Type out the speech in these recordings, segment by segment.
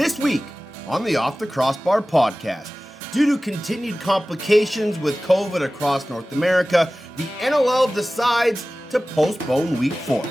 This week on the Off the Crossbar podcast, due to continued complications with COVID across North America, the NLL decides to postpone week four.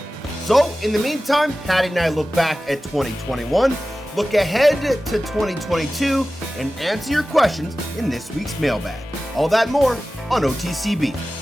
So, in the meantime, Patty and I look back at 2021, look ahead to 2022, and answer your questions in this week's mailbag. All that more on OTCB.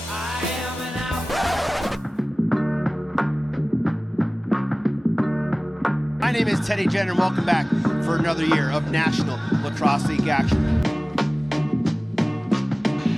Name is Teddy Jenner, and welcome back for another year of National Lacrosse League action.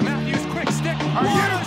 Matthews, quick stick. Are you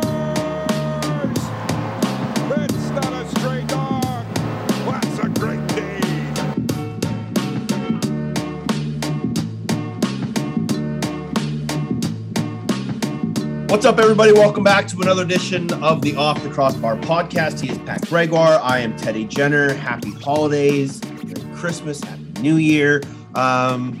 everybody? Welcome back to another edition of the Off the Crossbar podcast. He is Pat Gregoire. I am Teddy Jenner. Happy holidays, Merry Christmas, Happy New Year. Um,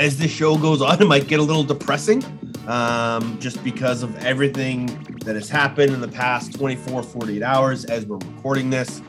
as this show goes on, it might get a little depressing um, just because of everything that has happened in the past 24, 48 hours as we're recording this.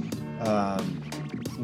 Um,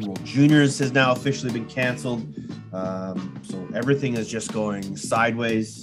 World Juniors has now officially been canceled. Um, so everything is just going sideways,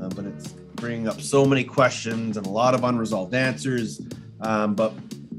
uh, but it's bringing up so many questions and a lot of unresolved answers. Um, but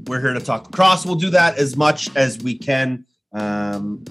we're here to talk lacrosse. We'll do that as much as we can. Um,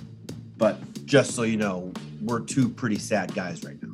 but just so you know, we're two pretty sad guys right now.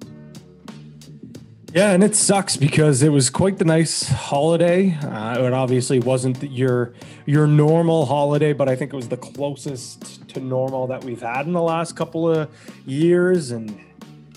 Yeah, and it sucks because it was quite the nice holiday. Uh, it obviously wasn't your your normal holiday, but I think it was the closest to normal that we've had in the last couple of years, and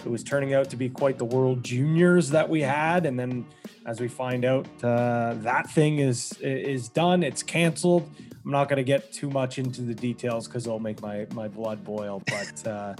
it was turning out to be quite the World Juniors that we had. And then, as we find out, uh, that thing is is done. It's canceled. I'm not going to get too much into the details because it'll make my my blood boil, but. Uh,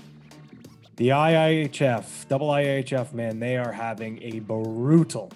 the IIHF, double IIHF, man, they are having a brutal,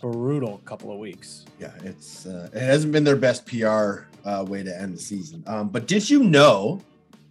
brutal couple of weeks. Yeah, it's uh, it hasn't been their best PR uh, way to end the season. Um, but did you know?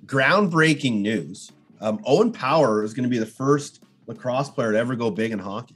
Groundbreaking news: um, Owen Power is going to be the first lacrosse player to ever go big in hockey.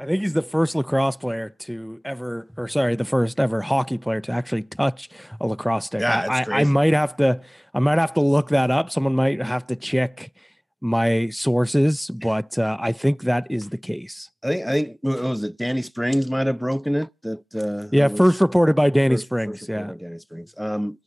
I think he's the first lacrosse player to ever, or sorry, the first ever hockey player to actually touch a lacrosse stick. Yeah, I, I might have to, I might have to look that up. Someone might have to check my sources, but uh, I think that is the case. I think I think what was it? Danny Springs might have broken it. That uh, Yeah, first reported by Danny First- Springs. first yeah. Danny Springs. Um,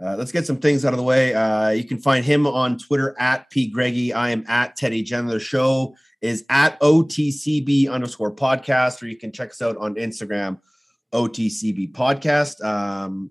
uh, let's get some things out of the way. Uh, you can find him on Twitter at P Greggy. I am at Teddy Jenner. The show is at OTCB underscore podcast, or you can check us out on Instagram, OTCB podcast. Um,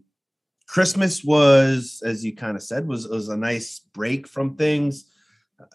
Christmas was, as you kind of said, was was a nice break from things. Uh,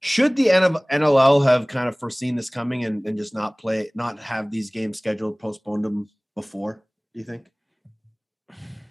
should the NLL have kind of foreseen this coming and, and just not play, not have these games scheduled, postponed them before? Do you think?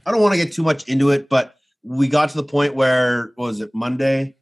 I don't want to get too much into it, but we got to the point where was it Monday?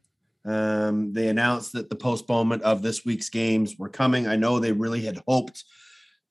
Um, they announced that the postponement of this week's games were coming. I know they really had hoped,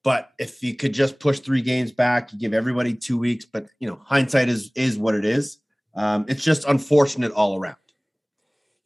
but if you could just push three games back, you give everybody two weeks. But you know, hindsight is is what it is. Um, it's just unfortunate all around.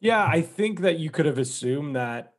Yeah, I think that you could have assumed that,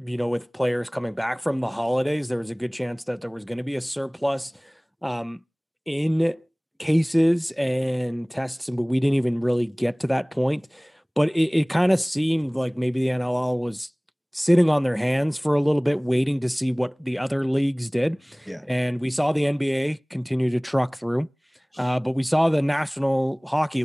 you know, with players coming back from the holidays, there was a good chance that there was going to be a surplus um, in cases and tests, but we didn't even really get to that point. But it, it kind of seemed like maybe the NLL was sitting on their hands for a little bit, waiting to see what the other leagues did. Yeah. And we saw the NBA continue to truck through, uh, but we saw the National Hockey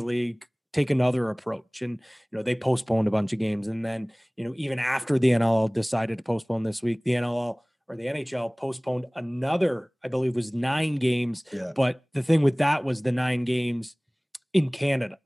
League take another approach and you know they postponed a bunch of games and then you know even after the NLL decided to postpone this week the NLL or the NHL postponed another, I believe, was nine games. Yeah. But the thing with that was the nine games in Canada.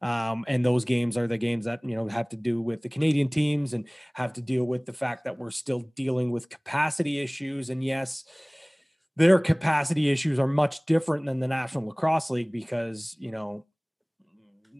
Um, and those games are the games that you know have to do with the Canadian teams and have to deal with the fact that we're still dealing with capacity issues. And yes, their capacity issues are much different than the National Lacrosse League because you know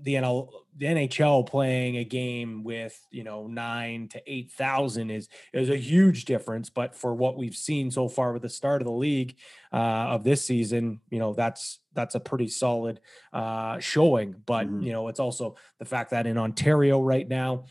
the NL, the NHL playing a game with you know nine to eight thousand is is a huge difference. But for what we've seen so far with the start of the league uh, of this season, you know that's that's a pretty solid uh, showing. But Mhm. you know it's also the fact that in Ontario right now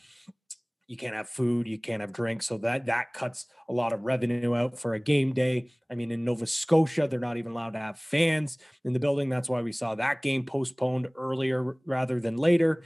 you can't have food, you can't have drinks, so that that cuts a lot of revenue out for a game day. I mean, in Nova Scotia, they're not even allowed to have fans in the building. That's why we saw that game postponed earlier rather than later.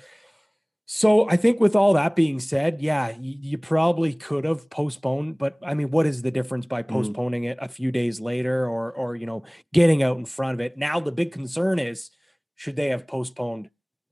So I think with all that being said, yeah, you, you probably could have postponed, but I mean, what is the difference by mm. postponing it a few days later or or you know getting out in front of it? Now the big concern is should they have postponed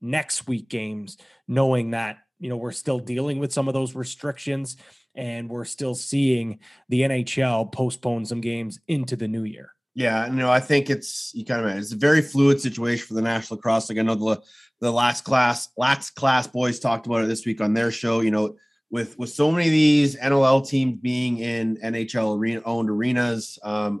next week games, knowing that you know we're still dealing with some of those restrictions and we're still seeing the NHL postpone some games into the new year. Yeah, you know, I think it's you kind of it's a very fluid situation for the National Lacrosse League. I know the the last class last class boys talked about it this week on their show. You know, with with so many of these NLL teams being in NHL arena owned arenas um,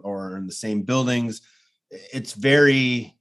or in the same buildings, it's very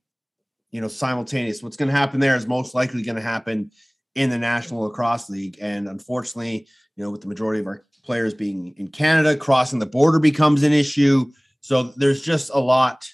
you know simultaneous. What's going to happen there is most likely going to happen in the National Lacrosse League, and unfortunately, you know, with the majority of our players being in Canada, crossing the border becomes an issue. So there's just a lot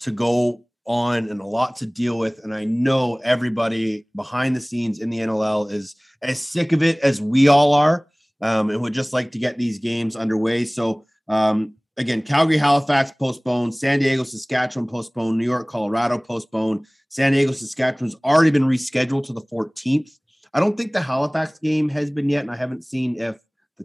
to go on and a lot to deal with. And I know everybody behind the scenes in the NLL is as sick of it as we all are um, and would just like to get these games underway. So, um, again, Calgary, Halifax postponed, San Diego, Saskatchewan postponed, New York, Colorado postponed. San Diego, Saskatchewan's already been rescheduled to the 14th. I don't think the Halifax game has been yet, and I haven't seen if the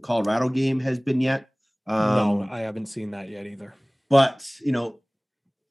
Colorado game has been yet. Um, no, I haven't seen that yet either. but you know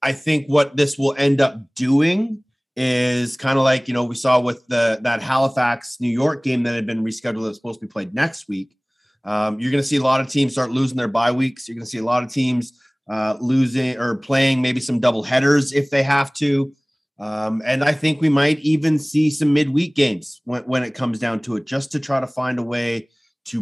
i think what this will end up doing is kind of like you know we saw with the that halifax new york game that had been rescheduled that's supposed to be played next week um, you're going to see a lot of teams start losing their bye weeks you're going to see a lot of teams uh, losing or playing maybe some double headers if they have to um, and i think we might even see some midweek games when, when it comes down to it just to try to find a way to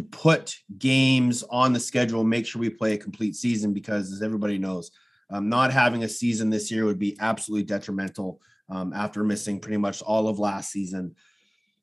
put games on the schedule make sure we play a complete season because as everybody knows um, not having a season this year would be absolutely detrimental um, after missing pretty much all of last season.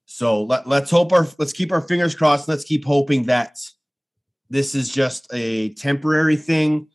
So let, let's hope our let's keep our fingers crossed. Let's keep hoping that this is just a temporary thing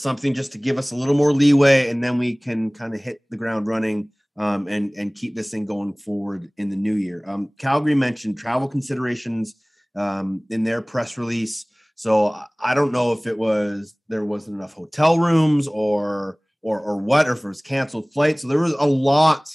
something just to give us a little more leeway and then we can kind of hit the ground running um, and and keep this thing going forward in the new year um, calgary mentioned travel considerations um, in their press release. So I- don't know if it was there wasn't enough hotel rooms or or or what, or if it was canceled flights. So there was a lot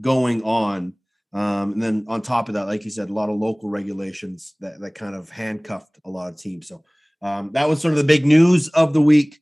going on. Um, and then on top of that, like you said, a lot of local regulations that, that kind of handcuffed a lot of teams. So um, that was sort of the big news of the week.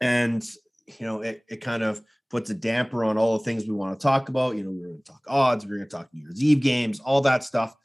And you know, it, it kind of puts a damper on all the things we want to talk about. You know, we we're going to talk odds, we we're going to talk New Year's Eve games, all that stuff.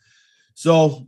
So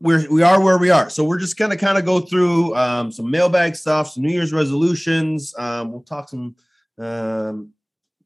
we're we are where we are. So we're just gonna kind of go through um, some mailbag stuff, some New Year's resolutions. Um, we'll talk some um,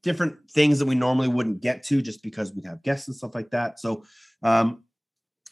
different things that we normally wouldn't get to just because we'd have guests and stuff like that. So um,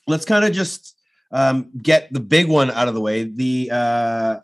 let's kind of just um, get the big one out of the way. The uh,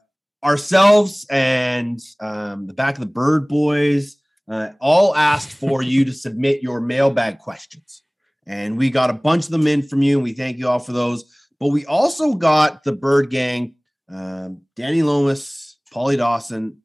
ourselves and um, the back of the Bird Boys uh, all asked for you to submit your mailbag questions. And we got a bunch of them in from you, and we thank you all for those. But we also got the Bird Gang, um, Danny Lomas, Paulie Dawson,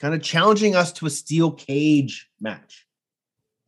kind of challenging us to a steel cage match.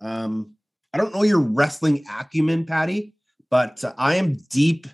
Um, I don't know your wrestling acumen, Patty, but uh, I am deep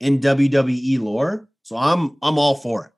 in WWE lore, so I'm I'm all for it.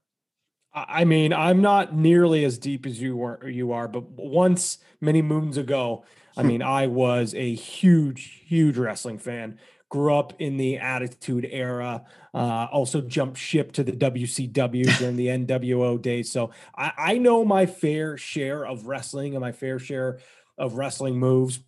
I mean, I'm not nearly as deep as you were you are, but once many moons ago, I mean, I was a huge, huge wrestling fan. Grew up in the Attitude Era. Uh, also jumped ship to the WCW during the NWO days. So I, I know my fair share of wrestling and my fair share of wrestling moves.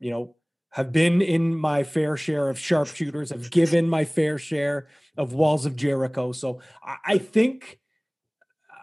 You know, have been in my fair share of sharpshooters. Have given my fair share of walls of Jericho. So I, I think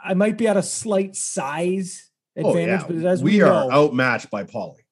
I might be at a slight size Oh, advantage, yeah. but as we, we, are know, outmatched by Polly.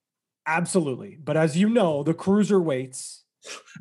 absolutely. But as you know, the cruiserweights,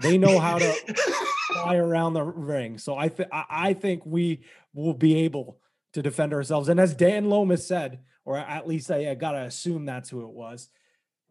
they know how to fly around the ring. So I, th- I think we will be able to defend ourselves. And as Dan Lomas said, or at least I, I gotta assume that's who it was.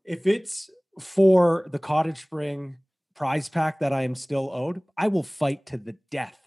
If it's for the Cottage Spring prize pack that I am still owed, I will fight to the death.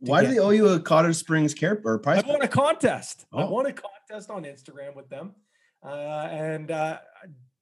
Why do they owe you a Cottage Springs care or price? I won a contest. I Oh. won a contest on Instagram with them. Uh, and uh,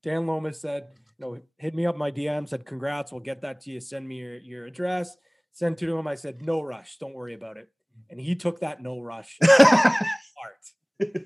Dan Lomas said, no, hit me up my DM, said, congrats, we'll get that to you. Send me your, your address. Send to him. I said, no rush. Don't worry about it. And he took that no rush part.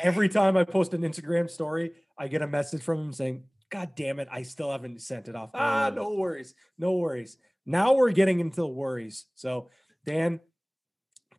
Every time I post an Instagram story, I get a message from him saying, God damn it, I still haven't sent it off. Ah, Oh. no worries. No worries. Now we're getting into the worries. So, Dan,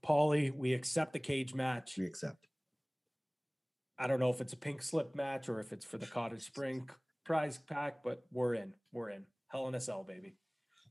Paulie, we accept the cage match. we accept. I don't know if it's a pink slip match or if it's for the Cottage Spring prize pack, but we're in. We're in. Hell in a cell, baby.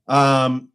Um,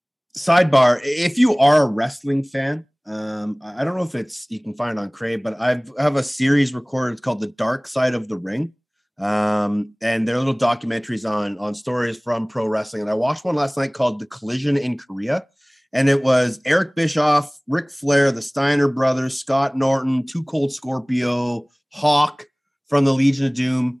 sidebar: If you are a wrestling fan, um, I don't know if it's you can find it on Crave, but I've I have a series recorded. It's called "The Dark Side of the Ring," um, and they're little documentaries on on stories from pro wrestling. And I watched one last night called "The Collision in Korea." And it was Eric Bischoff, Ric Flair, the Steiner brothers, Scott Norton, Two Cold Scorpio, Hawk from the Legion of Doom,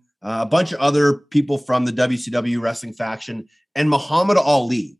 uh, a bunch of other people from the WCW wrestling faction, and Muhammad Ali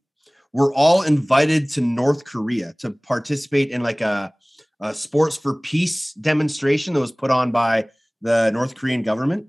were all invited to North Korea to participate in like a, a sports for peace demonstration that was put on by the North Korean government.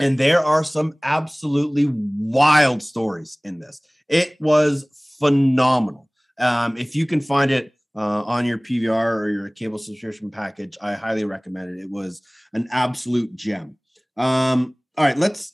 And there are some absolutely wild stories in this. It was phenomenal. Um, if you can find it uh, on your PVR or your cable subscription package, I highly recommend it. It was an absolute gem. Um, all right, let's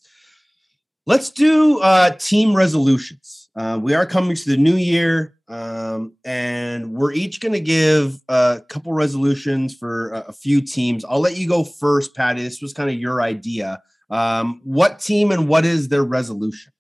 let's do uh, team resolutions. Uh, we are coming to the new year, um, and we're each going to give a couple resolutions for a, a few teams. I'll let you go first, Patty. This was kind of your idea. Um, what team and what is their resolution?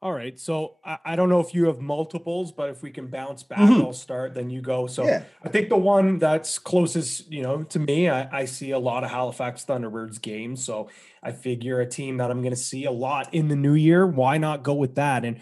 All right. So I, I don't know if you have multiples, but if we can bounce back, Mhm. I'll start, then you go. So Yeah. I think the one that's closest, you know, to me, I, I see a lot of Halifax Thunderbirds games. So I figure a team that I'm going to see a lot in the new year. Why not go with that? And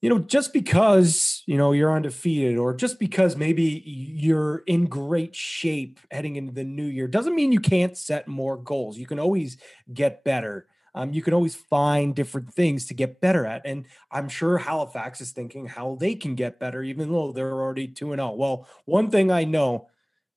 you know, just because you know you're undefeated, or just because maybe you're in great shape heading into the new year, doesn't mean you can't set more goals. You can always get better. Um, you can always find different things to get better at. And I'm sure Halifax is thinking how they can get better, even though they're already 2 and 0. Well, one thing I know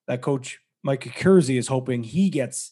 that coach Mike Accursi is hoping he gets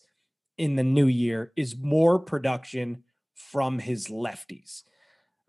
in the new year is more production from his lefties,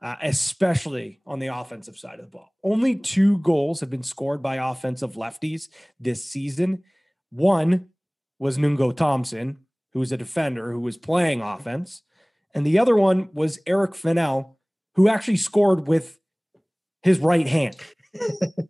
uh, especially on the offensive side of the ball. Only two goals have been scored by offensive lefties this season. One was Nungo Thompson, who was a defender who was playing offense. And the other one was Eric Fannell, who actually scored with his right hand. so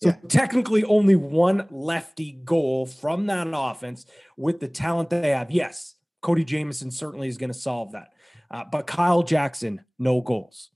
Yeah. technically only one lefty goal from that offense with the talent they have. Yes, Cody Jamieson certainly is going to solve that. Uh, but Kyle Jackson, no goals.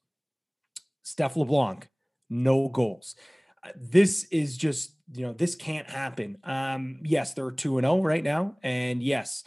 Steph LeBlanc, no goals. Uh, This is just, you know, this can't happen. Um, yes, they're 2 and 0 right now. And yes,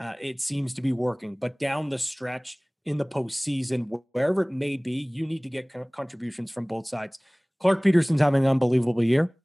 uh, it seems to be working. But down the stretch in the postseason, wh- wherever it may be, you need to get co- contributions from both sides. Clark Peterson's having an unbelievable year.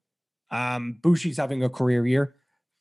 Um, Bushi's having a career year.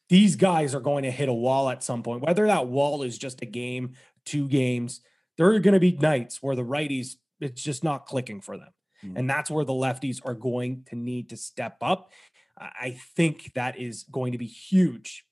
These guys are going to hit a wall at some point, whether that wall is just a game, two games. There are going to be nights where the righties, it's just not clicking for them. Mhm. And that's where the lefties are going to need to step up. I think that is going to be huge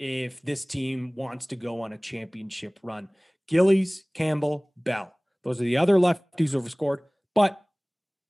if this team wants to go on a championship run. Gillies, Campbell, Bell. Those are the other lefties who've scored, but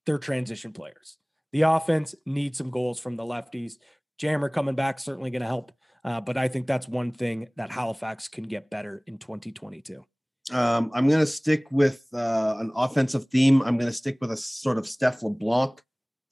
they're transition players. The offense needs some goals from the lefties. Jammer coming back certainly going to help, uh, but I think that's one thing that Halifax can get better in 2022. Um, I'm going to stick with uh, an offensive theme. I'm going to stick with a sort of Steph LeBlanc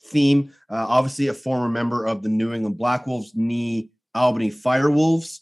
theme. Uh, obviously, a former member of the New England Black Wolves, knee Albany Firewolves.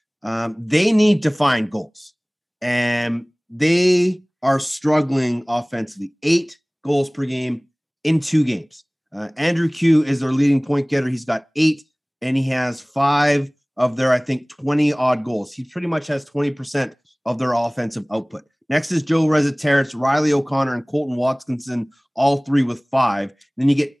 Um, they need to find goals, and they are struggling offensively. Eight goals per game in two games. Uh, Andrew Kew is their leading point getter. He's got eight, and he has five of their, I think, 20 odd goals. He pretty much has 20% of their offensive output. Next is Joe Resetarits, Riley O'Connor, and Colton Watkinson, all three with five. Then you get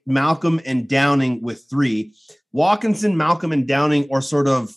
Malcolm and Downing with three. Watkinson, Malcolm, and Downing are sort of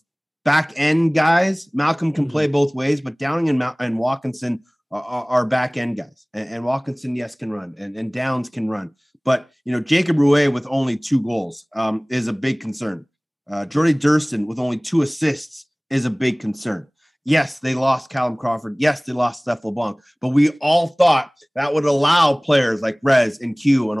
back end guys. Malcolm can play both ways, but Downing and, Mal- and Watkinson are, are, are back end guys. And, and Watkinson, yes, can run, and, and Downs can run. But you know, Jacob Ruest with only two goals um, is a big concern. Uh, Jordy Durston with only two assists is a big concern. Yes, they lost Callum Crawford. Yes, they lost Steph LeBlanc. But we all thought that would allow players like Rez and Kew and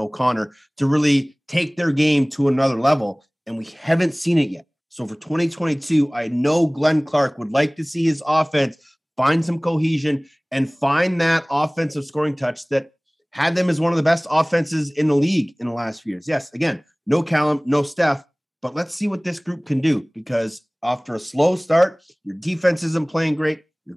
O'Connor to really take their game to another level. And we haven't seen it yet. So for 2022, I know Glenn Clark would like to see his offense find some cohesion and find that offensive scoring touch that had them as one of the best offenses in the league in the last few years. Yes, again, no Callum, no Steph, but let's see what this group can do because after a slow start, your defense isn't playing great, your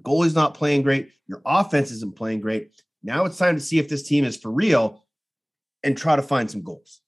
goalie's not playing great, your offense isn't playing great. Now it's time to see if this team is for real and try to find some goals.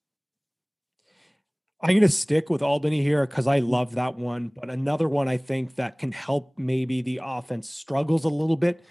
I'm going to stick with Albany here because I love that one. But another one I think that can help maybe the offense struggles a little bit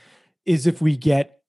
is if we get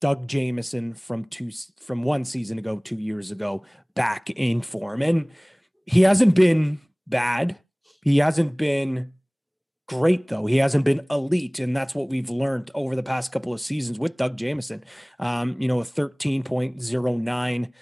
Doug Jamieson from two from one season ago, two years ago, back in form. And he hasn't been bad. He hasn't been great though. He hasn't been elite, and that's what we've learned over the past couple of seasons with Doug Jamieson. Um, you know, a 13.09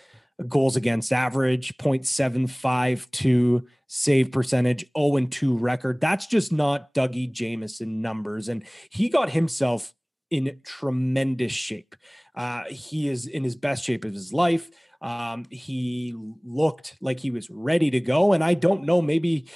goals against average, 0.752 save percentage, 0 and 2 record. That's just not Dougie Jamieson numbers. And he got himself in tremendous shape. Uh, he is in his best shape of his life. Um, he looked like he was ready to go. And I don't know, maybe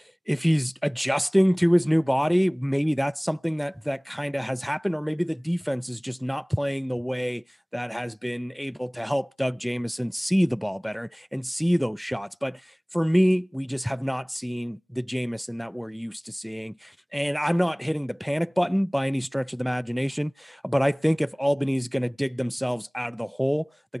if he's adjusting to his new body, maybe that's something that that kind of has happened, or maybe the defense is just not playing the way that has been able to help Doug Jamieson see the ball better and see those shots. But for me, we just have not seen the Jamieson that we're used to seeing. And I'm not hitting the panic button by any stretch of the imagination, but I think if Albany's going to dig themselves out of the hole, the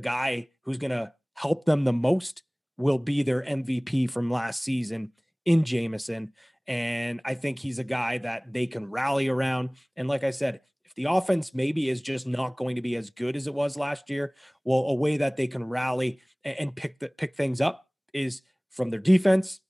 guy who's going to help them the most will be their MVP from last season in Jamieson. And I think he's a guy that they can rally around. And like I said, if the offense maybe is just not going to be as good as it was last year, well, a way that they can rally and, pick the, pick things up is from their defense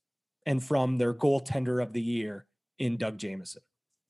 and from their goaltender of the year in Doug Jamieson.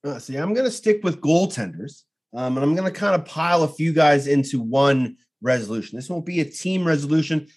Uh, see, I'm going to stick with goaltenders, um, and I'm going to kind of pile a few guys into one resolution. This won't be a team resolution.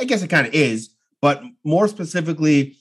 I guess it kind of is, but more specifically,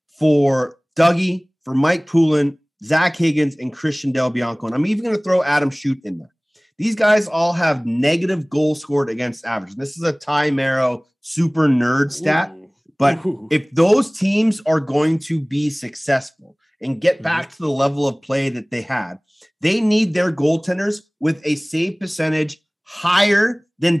for Dougie, for Mike Poulin, Zach Higgins, and Christian Del Bianco. And I'm even going to throw Adam Shute in there. These guys all have negative goals scored against average. And this is a Ty Marrow super nerd stat. Ooh. But Ooh. if those teams are going to be successful and get mm-hmm. back to the level of play that they had, they need their goaltenders with a save percentage higher than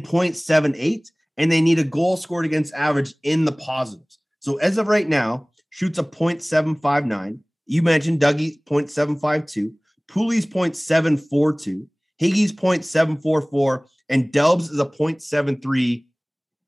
0.78, and they need a goal scored against average in the positives. So as of right now, shoots a 0.759. You mentioned Dougie's 0.752, Pooley's 0.742, Higgy's 0.744, and Delbs is a 0.73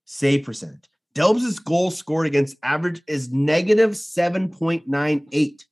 save percent. Delbs' goal scored against average is negative 7.98.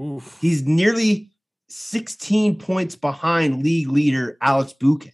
Oof. He's nearly 16 points behind league leader Alex Buque,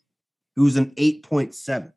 who's an 8.7.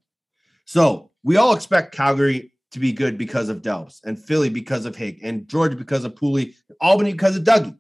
So we all expect Calgary to be good because of Delbs, and Philly because of Hig, and Georgia because of Pooley, Albany because of Dougie.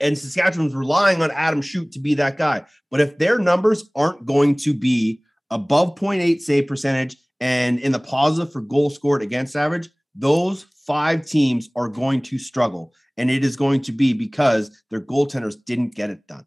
And Saskatchewan's relying on Adam Shute to be that guy. But if their numbers aren't going to be above 0.8 save percentage and in the positive for goal scored against average, those five teams are going to struggle. And it is going to be because their goaltenders didn't get it done.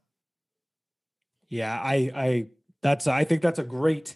Yeah, I I that's I think that's a great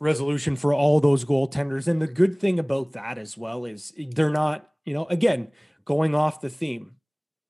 resolution for all those goaltenders. And the good thing about that as well is they're not, you know, again, going off the theme.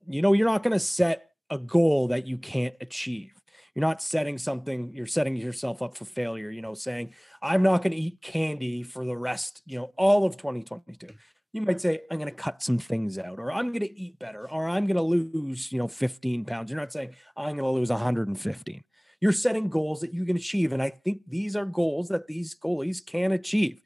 You know, you're not going to set a goal that you can't achieve. You're not setting something, you're setting yourself up for failure, you know, saying, I'm not going to eat candy for the rest, you know, all of 2022. You might say, I'm going to cut some things out, or I'm going to eat better, or I'm going to lose, you know, 15 pounds. You're not saying, I'm going to lose 115 you're setting goals that you can achieve. And I think these are goals that these goalies can achieve.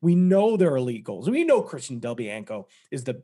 We know they're elite goals. We know Christian Delbianco is the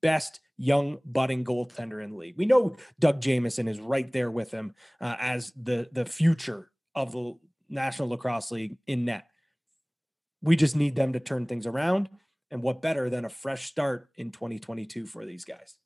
best young budding goaltender in the league. We know Doug Jamieson is right there with him uh, as the the future of the National Lacrosse League in net. We just need them to turn things around. And what better than a fresh start in 2022 for these guys?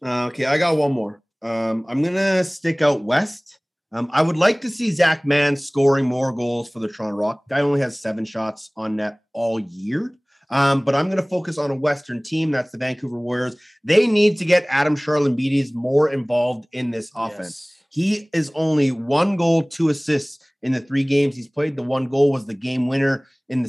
Uh, okay, I got one more. Um, I'm gonna stick out west. Um, I would like to see Zach Mann scoring more goals for the Toronto Rock. Guy only has seven shots on net all year. Um, but I'm going to focus on a Western team. That's the Vancouver Warriors. They need to get Adam Charalambides more involved in this offense. Yes. He is only one goal, two assists in the three games he's played. The one goal was the game winner in the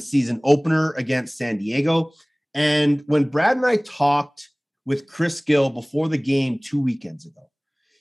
season opener against San Diego. And when Brad and I talked with Chris Gill before the game two weekends ago,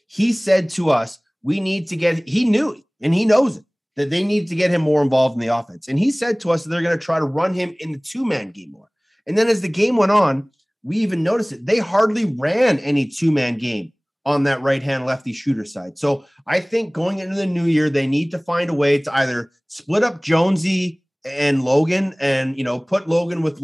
he said to us, We need to get, he knew and he knows it, that they need to get him more involved in the offense. And he said to us that they're going to try to run him in the two man game more. And then as the game went on, we even noticed it. They hardly ran any two man game on that right hand lefty shooter side. So I think going into the new year, they need to find a way to either split up Jonesy and Logan and, you know, put Logan with,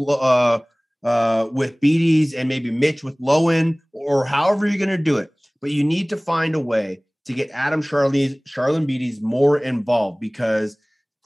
uh, uh, with Beatties and maybe Mitch with Lowen or however you're going to do it. But you need to find a way to get Adam Charlie, Charalambides more involved because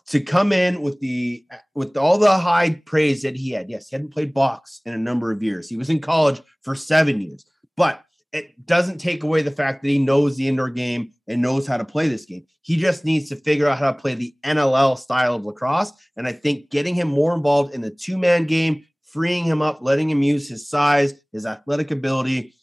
to come in with the with all the high praise that he had. Yes, he hadn't played box in a number of years. He was in college for seven years, but it doesn't take away the fact that he knows the indoor game and knows how to play this game. He just needs to figure out how to play the NLL style of lacrosse. And I think getting him more involved in the two man game, freeing him up, letting him use his size, his athletic ability,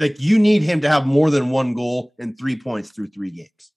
like you need him to have more than one goal and three points through three games.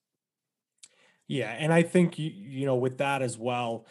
Yeah, and I think you, you know with that as well.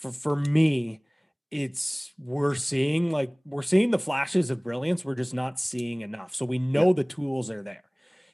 For for me, it's we're seeing like we're seeing the flashes of brilliance. We're just not seeing enough. So we know the tools are there.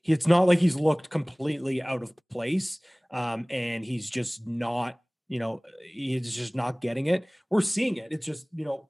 He, it's not like he's looked completely out of place, um, and he's just not. You know, he's just not getting it. We're seeing it. It's just you know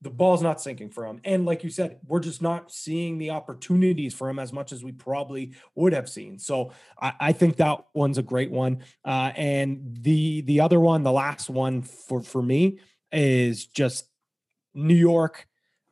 the ball's not sinking for him. And like you said, we're just not seeing the opportunities for him as much as we probably would have seen. So I, I think that one's a great one. Uh, and the the other one, the last one for for me is just New York.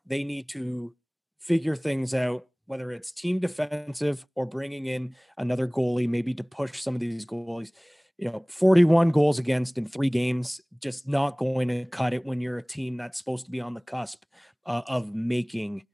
They need to figure things out, whether it's team defensive or bringing in another goalie, maybe to push some of these goalies you know 41 goals against in three games just not going to cut it when you're a team that's supposed to be on the cusp uh, of making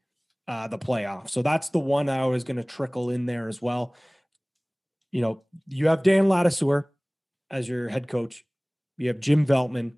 uh, the playoffs so that's the one i was going to trickle in there as well. You know you have dan ladouceur as your head coach. You have jim veltman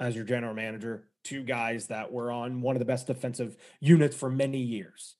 as your general manager. Two guys that were on one of the best defensive units for many years.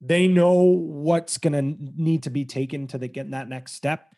They know what's going to need to be taken to the, get that next step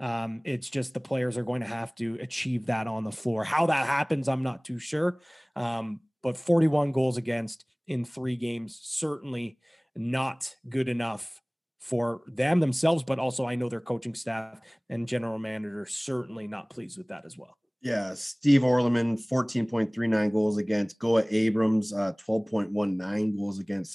um, it's just the players are going to have to achieve that on the floor. How that happens, I'm not too sure. Um, but 41 goals against in three games, certainly not good enough for them themselves, but also I know their coaching staff and general manager certainly not pleased with that as well. Yeah, Steve Orleman, 14.39 goals against. Goa Abrams, uh, 12.19 goals against.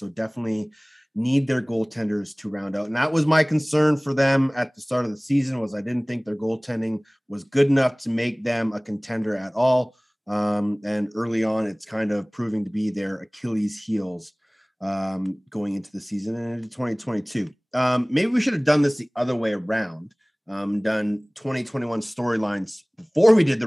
So definitely need their goaltenders to round out. And that was my concern for them at the start of the season was I didn't think their goaltending was good enough to make them a contender at all. Um, and early on, it's kind of proving to be their Achilles heels um, going into the season and into 2022. Um, maybe we should have done this the other way around, um, done 2021 storylines before we did the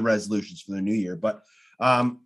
resolutions for the new year. But um,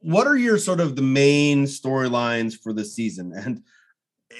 what are your sort of the main storylines for the season? And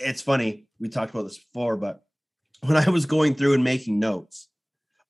it's funny, we talked about this before, but when I was going through and making notes,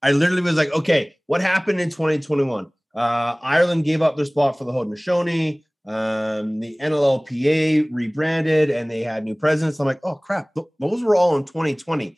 I literally was like, okay, what happened in 2021? Uh, Ireland gave up their spot for the Haudenosaunee. Um, the NLLPA rebranded and they had new presidents. I'm like, oh crap, th- those were all in 2020.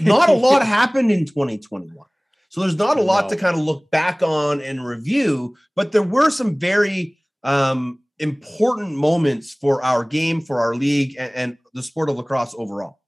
Not a lot happened in 2021. So there's not a lot No. to kind of look back on and review, but there were some very um, important moments for our game, for our league, and, and the sport of lacrosse overall.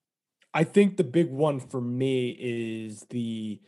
I think the big one for me is the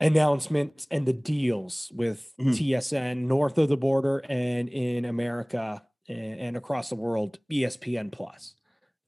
announcements and the deals with Mhm. TSN north of the border and in America and, and across the world, ESPN Plus.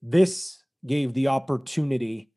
This gave the opportunity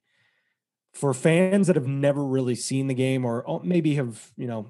for fans that have never really seen the game or oh, maybe have, you know,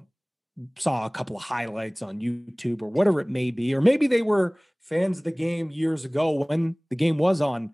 saw a couple of highlights on YouTube or whatever it may be, or maybe they were fans of the game years ago when the game was on,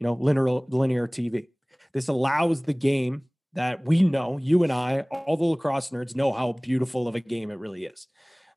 you know, linear linear TV. This allows the game that we know, you and I, all the lacrosse nerds know how beautiful of a game it really is.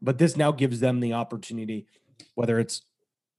But this now gives them the opportunity, whether it's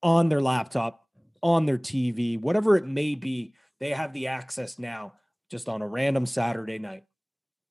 on their laptop, on their TV, whatever it may be, they have the access now just on a random Saturday night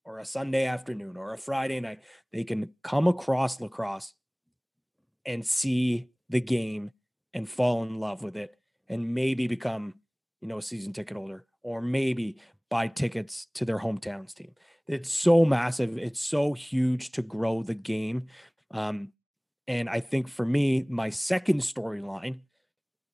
or a Sunday afternoon or a Friday night. They can come across lacrosse and see the game and fall in love with it and maybe become, you know, a season ticket holder or maybe buy tickets to their hometowns team. It's so massive. It's so huge to grow the game. Um, and I think for me, my second storyline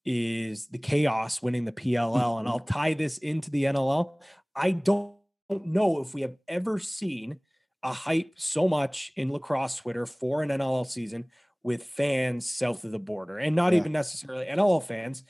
is the chaos winning the PLL. and I'll tie this into the NLL. I don't know if we have ever seen a hype so much in lacrosse Twitter for an NLL season with fans south of the border and not Yeah. even necessarily NLL fans,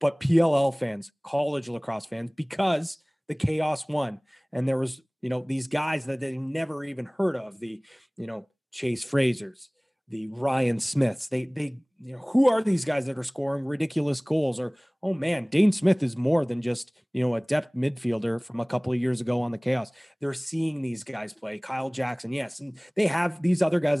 but PLL fans, college lacrosse fans, because the chaos won. And there was, you know, these guys that they never even heard of, the, you know, Chase Frasers, the Ryan Smiths. They they you know who are these guys that are scoring ridiculous goals? Or oh man, Dane Smith is more than just you know a depth midfielder from a couple of years ago on the Chaos. They're seeing these guys play. Kyle Jackson, yes, and they have these other guys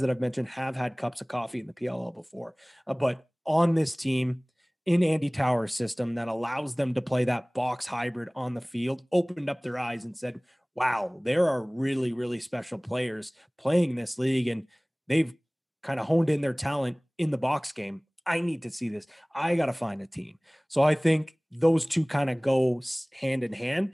that I've mentioned have had cups of coffee in the PLL before, uh, but on this team. In Andy Tower's system that allows them to play that box hybrid on the field, opened up their eyes and said, Wow, there are really, really special players playing this league. And they've kind of honed in their talent in the box game. I need to see this. I got to find a team. So I think those two kind of go hand in hand.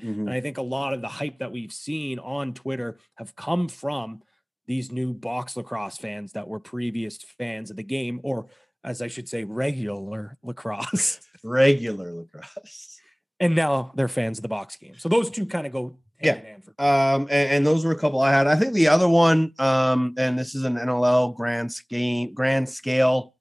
Mhm. And I think a lot of the hype that we've seen on Twitter have come from these new box lacrosse fans that were previous fans of the game, or as I should say, regular lacrosse. Regular lacrosse. and now they're fans of the box game. So those two kind of go Yeah. Um, and, and those were a couple I had. I think the other one, um, and this is an NLL grand scale, grand scale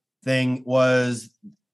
thing, was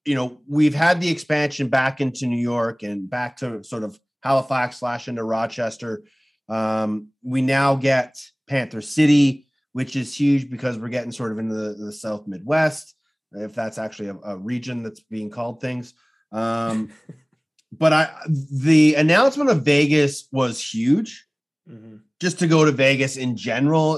you know we've had the expansion back into New York and back to sort of Halifax slash into Rochester. Um, we now get Panther City, which is huge because we're getting sort of into the, the South Midwest, if that's actually a, a region that's being called things. Um, but I the announcement of Vegas was huge Mhm. just to go to Vegas in general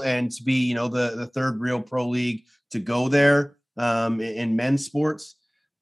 and to be, you know, the the third real pro league to go there um, in, in men's sports,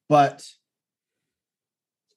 but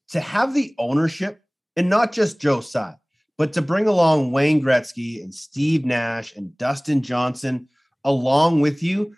to have the ownership and not just Joe Tsai, but to bring along Wayne Gretzky and Steve Nash and Dustin Johnson along with you,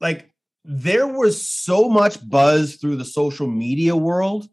like there was so much buzz through the social media world.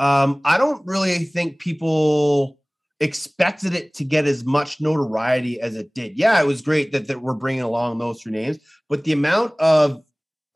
Um, I don't really think people expected it to get as much notoriety as it did. Yeah, it was great that, that we're bringing along those three names, but the amount of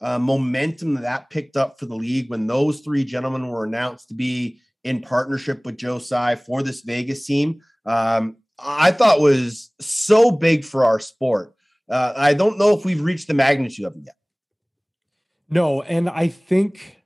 uh, momentum that, that picked up for the league when those three gentlemen were announced to be in partnership with Joe Tsai for this Vegas team, um, I thought was so big for our sport. Uh, I don't know if we've reached the magnitude of it yet. No, and I think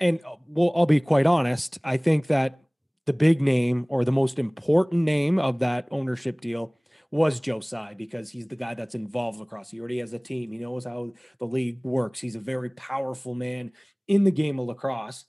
and uh, well, I'll be quite honest. I think that the big name or the most important name of that ownership deal was Joe Tsai because he's the guy that's involved across. He already has a team. He knows how the league works. He's a very powerful man in the game of lacrosse.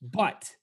But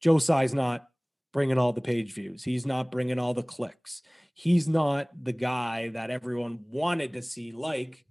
Joe Tsai's not bringing all the page views. He's not bringing all the clicks. He's not the guy that everyone wanted to see, like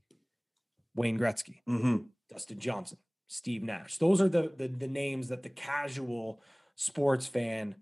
Wayne Gretzky. Mm-hmm. Dustin Johnson, Steve Nash. Those are the, the the names that the casual sports fan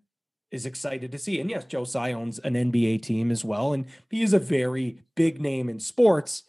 is excited to see. And yes, Joe Tsai owns an NBA team as well, and he is a very big name in sports,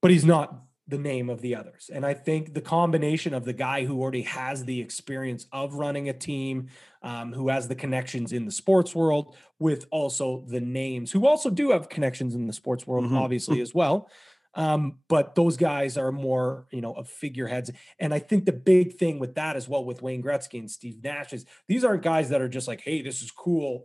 but he's not the name of the others. And I think the combination of the guy who already has the experience of running a team, um, who has the connections in the sports world, with also the names who also do have connections in the sports world, Mhm. obviously as well. Um, but those guys are more, you know, of figureheads. And I think the big thing with that as well with Wayne Gretzky and Steve Nash is these aren't guys that are just like, hey, this is cool.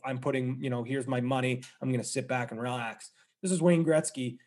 I'm putting, you know, here's my money. I'm going to sit back and relax. This is Wayne Gretzky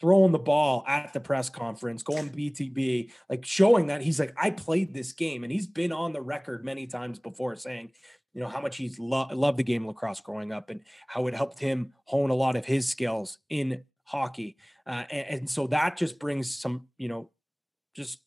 throwing the ball at the press conference, going BTB, like showing that he's like, I played this game. And he's been on the record many times before saying, you know, how much he's lo- loved the game of lacrosse growing up and how it helped him hone a lot of his skills in hockey, uh, and, and so that just brings some, you know, just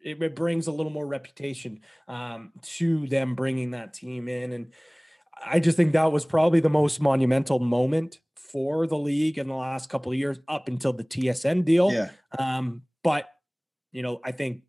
it, brings a little more reputation um, to them bringing that team in, and I just think that was probably the most monumental moment for the league in the last couple of years, up until the TSN deal. Yeah. Um, but you know, I think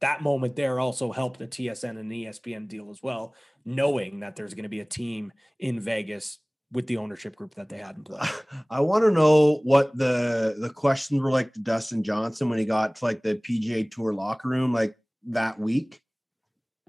that moment there also helped the TSN and the ESPN deal as well, knowing that there's going to be a team in Vegas with the ownership group that they had in place. I want to know what the the questions were like to Dustin Johnson when he got to like the PGA Tour locker room like that week.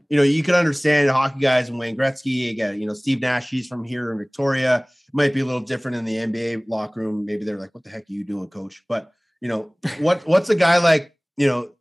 You know, you can understand hockey guys and Wayne Gretzky. Again, you know, Steve Nash, he's from here in Victoria. Might be a little different in the NBA locker room. Maybe they're like, "What the heck are you doing, coach?" But you know, what what's a guy like you know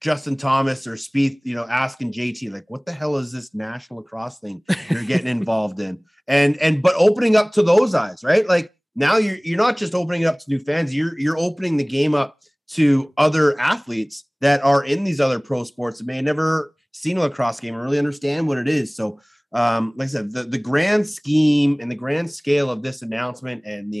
Justin Thomas or Spieth, you know, asking JT like, "What the hell is this national lacrosse thing you're getting involved in?" And and but opening up to those eyes, right? Like now you're you're not just opening it up to new fans. You're you're opening the game up to other athletes that are in these other pro sports that may have never seen a lacrosse game and really understand what it is. So, um, like I said, the, the grand scheme and the grand scale of this announcement and the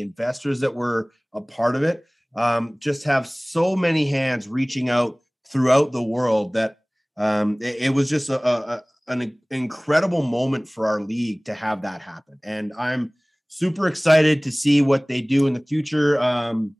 investors that were a part of it um, just have so many hands reaching out throughout the world that um, it, it was just a, a, an incredible moment for our league to have that happen. And I'm super excited to see what they do in the future. Um,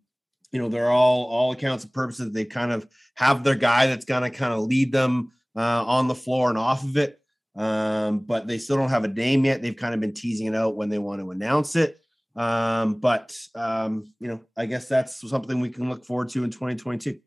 you know, they're all all accounts and purposes. They kind of have their guy that's going to kind of lead them uh, on the floor and off of it. Um, but they still don't have a name yet. They've kind of been teasing it out when they want to announce it. Um, but um, you know, I guess that's something we can look forward to in 2022.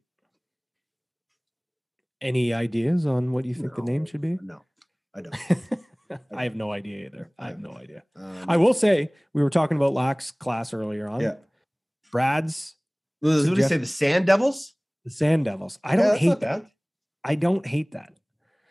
Any ideas on what you think the name should be? No, I don't. I have no idea either. I have no idea. Um, I will say we were talking about Lax class earlier on. Yeah. Brad's What did he Suggest- say? The Sand Devils? the Sand Devils. I don't that's hate that. bad. I don't hate that.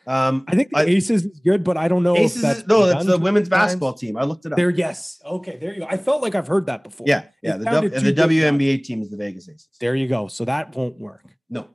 Um, I think the I- Aces is good, but I don't know Aces if that's is, no, that's the women's times. basketball team. I looked it up. There, yes. Okay, there you go. I felt like I've heard that before. yeah, yeah. It The, w, the. WNBA team is the Vegas Aces. There you go. So that won't work. No.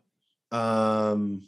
Um,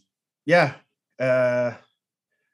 yeah. Uh,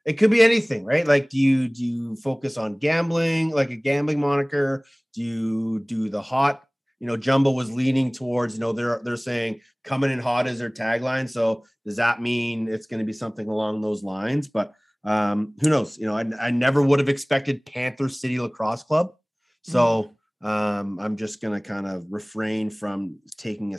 it could be anything, right? Like, do you do you focus on gambling, like a gambling moniker? Do you do the hot? You know, Jumbo was leaning towards. You know, they're they're saying coming in hot is their tagline. So does that mean it's going to be something along those lines? But um, who knows? You know, I, I never would have expected Panther City Lacrosse Club. So um, I'm just gonna kind of refrain from taking a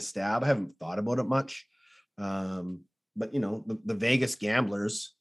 stab. I haven't thought about it much. Um, but you know, the, the Vegas gamblers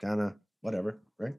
kind of whatever, right?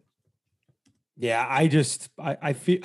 Yeah, I just I, I feel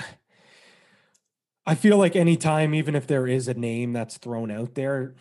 I feel like anytime, even if there is a name that's thrown out there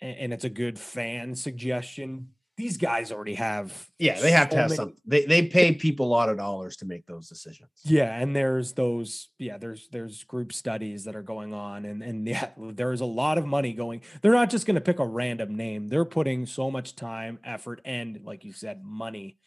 and, it's a good fan suggestion, these guys already have Yeah, they have to have many- something. They they pay people a lot of dollars to make those decisions. Yeah, and there's those yeah, there's there's group studies that are going on and and yeah, there's a lot of money going. They're not just going to pick a random name. They're putting so much time, effort and like you said, money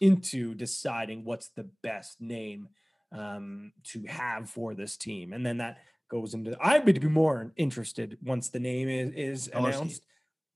into deciding what's the best name um to have for this team. And then that goes into I would be more interested once the name is is Color scheme. announced.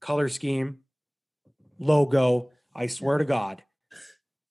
Color scheme, logo. I swear to God,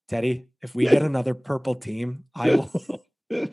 Teddy, if we get another purple team, I will.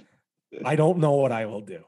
I don't know what I will do.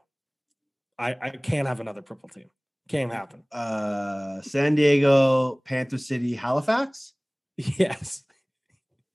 I I can't have another purple team. Can't happen. Uh, San Diego, Panther City, Halifax, Yes.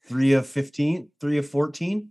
three of 15, three of 14.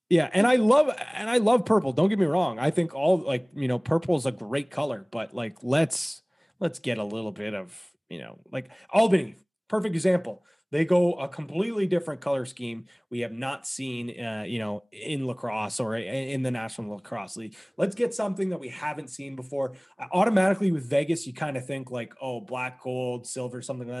Yeah, and I love and I love purple. Don't get me wrong. I think all like you know purple is a great color, but like let's let's get a little bit of you know like Albany, perfect example. They go a completely different color scheme we have not seen, uh, you know, in lacrosse or in the National Lacrosse League. Let's get something that we haven't seen before. Automatically with Vegas, you kind of think like, oh, black, gold, silver, something like that,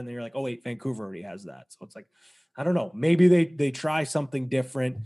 and then you're like, oh wait, Vancouver already has that. So it's like, I don't know. Maybe they they try something different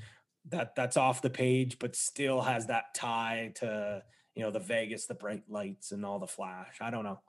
that that's off the page, but still has that tie to you know the Vegas, the bright lights, and all the flash. I don't know.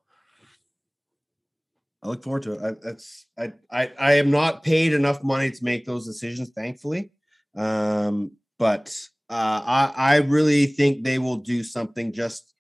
I look forward to it. I, that's I, I I am not paid enough money to make those decisions, thankfully. Um, but uh, I I really think they will do something just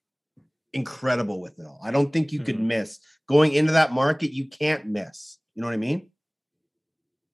incredible with it all. I don't think you could Mhm. miss going into that market. You can't miss. You know what I mean?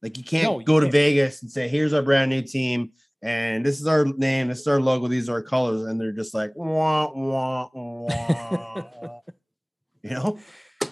Like you can't No, you go to can't. Vegas and say, "Here's our brand new team," and this is our name, this is our logo, these are our colors, and they're just like wah wah wah. you know.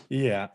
Yeah.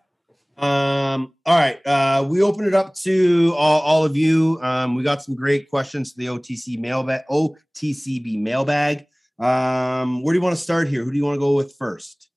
Um, all right. Uh, we open it up to all, all of you. Um, we got some great questions to the OTC mailbag, OTCB mailbag. Um, where do you want to start here? Who do you want to go with first?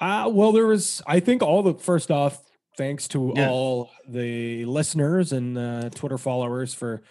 Uh, well, there was, I think, all the first off, thanks to Yeah. all the listeners and uh, Twitter followers for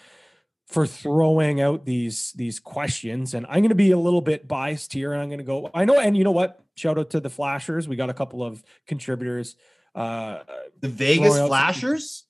for throwing out these these questions. And I'm going to be a little bit biased here, and I'm going to go. I know, and you know what? Shout out to the Flashers. We got a couple of contributors. Uh, The Vegas Flashers?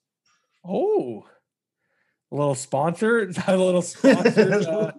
oh, a little sponsor, a little sponsor. uh,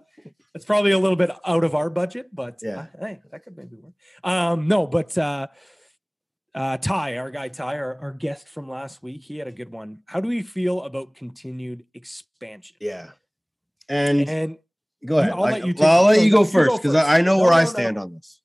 it's probably a little bit out of our budget, but Yeah. uh, hey, that could maybe work. Um, no, but uh, uh, Ty, our guy Ty, our, our guest from last week, he had a good one. How do we feel about continued expansion? Yeah. And And go ahead. I'll I- let you well, I'll let no, you go first because. I, I know No, where I no, no. stand on this.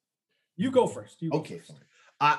you go first. You go Okay, first. fine. I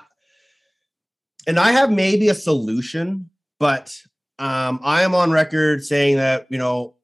and I have maybe a solution, but um, I am on record saying that you know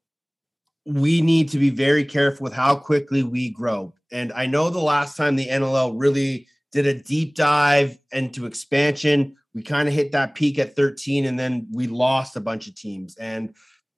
we need to be very careful with how quickly we grow. And I know the last time the NLL really did a deep dive into expansion, we kind of hit that peak at 13, and then we lost a bunch of teams, and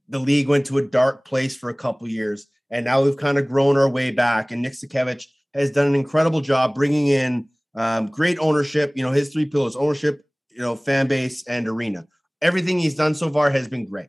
the league went to a dark place for a couple years. And now we've kind of grown our way back. And Nick Sakiewicz has done an incredible job bringing in um, great ownership. You know, his three pillars: ownership, you know, fan base, and arena. Everything he's done so far has been great.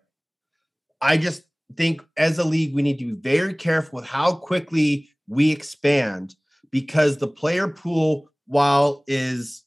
I just think as a league, we need to be very careful with how quickly we expand because the player pool, while is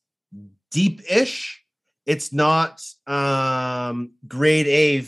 deep-ish, it's not um, grade A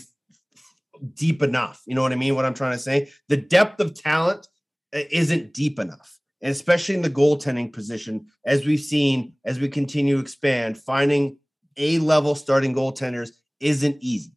deep enough. You know what I mean? What I'm trying to say? The depth of talent uh, isn't deep enough and especially in the goaltending position, as we've seen as we continue to expand, finding A level starting goaltenders isn't easy.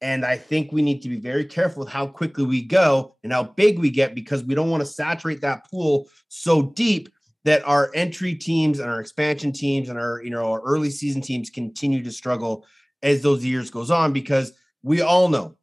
And I think we need to be very careful with how quickly we go and how big we get because we don't want to saturate that pool so deep that our entry teams and our expansion teams and our you know our early season teams continue to struggle as those years goes on because we all know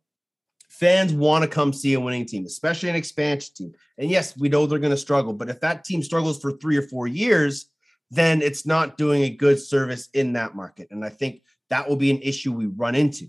fans want to come see a winning team, especially an expansion team. And yes, we know they're going to struggle, but if that team struggles for three or four years, then it's not doing a good service in that market. And I think that will be an issue we run into.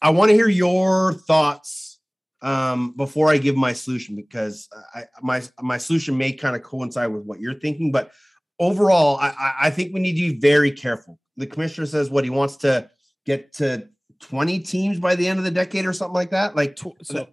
I want to hear your thoughts um, before I give my solution because I, my my solution may kind of coincide with what you're thinking, but overall, I, I- think we need to be very careful. The commissioner says what he wants to get to 20 teams by the end of the decade or something like that. Like, Tw- So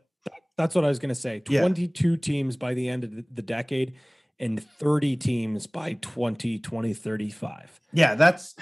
that's what I was going to say. Yeah. 22 teams by the end of the decade and 30 teams by 20, 2035. yeah, that's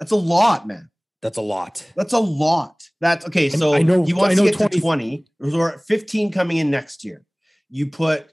that's a lot, man. That's a lot. That's a lot. That's okay. So I know- he wants I know to get 20 to 20 or 15 coming in next year. You put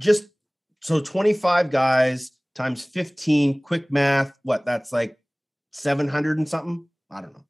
just so 25 guys times 15, quick math. What that's like 700 and something. I don't know.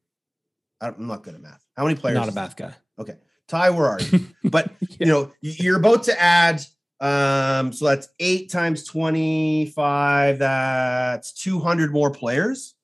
I'm not good at math. How many players? Not a math guy. Okay. Ty, where are you? But you know, you're about to add um, so that's eight times 25, that's 200 more players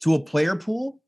to a player pool.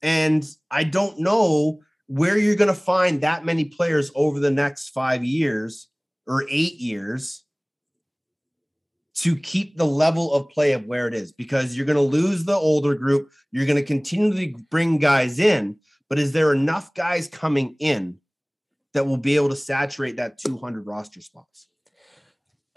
And I don't know where you're going to find that many players over the next five years or eight years to keep the level of play of where it is because you're going to lose the older group. You're going to continually bring guys in, but is there enough guys coming in that will be able to saturate that 200 roster spots?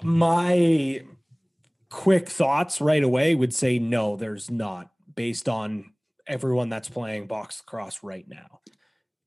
My quick thoughts right away would say no, there's not, based on everyone that's playing box lacrosse right now.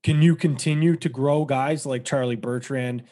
Can you continue to grow guys like Charlie Bertrand,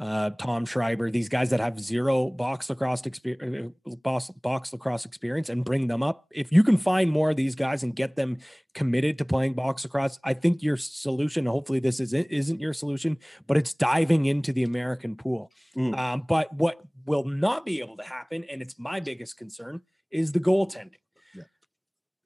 uh, Tom Schreiber, these guys that have zero box lacrosse experience, box, box lacrosse experience, and bring them up? If you can find more of these guys and get them committed to playing box lacrosse, I think your solution. Hopefully, this isn't isn't your solution, but it's diving into the American pool. Mm. Um, but what will not be able to happen, and it's my biggest concern, is the goaltending. Yeah.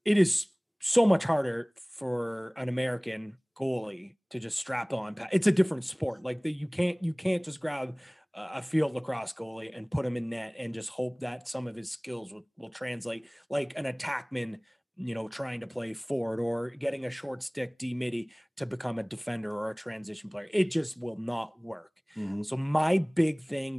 It is so much harder for an American goalie to just strap on. It's a different sport. Like that, you can't you can't just grab a field lacrosse goalie and put him in net and just hope that some of his skills will, will translate like an attackman you know trying to play forward or getting a short stick d midi to become a defender or a transition player it just will not work Mhm. So my big thing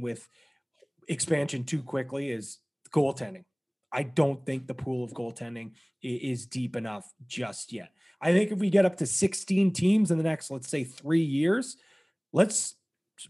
with expansion too quickly is goaltending. I don't think the pool of goaltending is deep enough just yet. I think if we get up to 16 teams in the next, let's say, three years, let's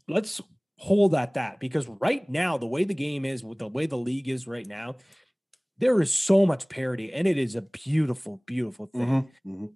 let's hold at that because right now, the way the game is, with the way the league is right now, there is so much parity, and it is a beautiful, beautiful thing Mhm. Mhm.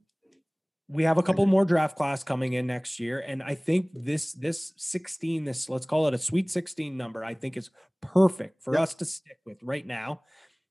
We have a couple more draft class coming in next year and i think this this 16 this let's call it a sweet 16 number i think is perfect for Yep. us to stick with right now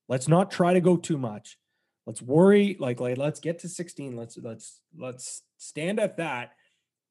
let's not try to go too much let's worry like like let's get to 16 let's let's let's stand at that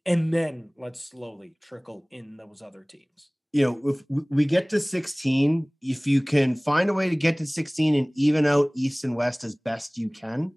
and then let's slowly trickle in those other teams you know, if we get to 16, if you can find a way to get to 16 and even out East and West as best you can,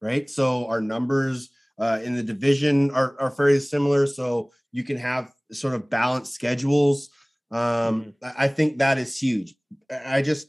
right? So our numbers uh, in the division are, are very similar. So you can have sort of balanced schedules. Um, I I think that is huge. I I just,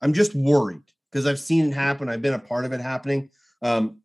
I'm just worried because I've seen it happen. I've been a part of it happening. Um,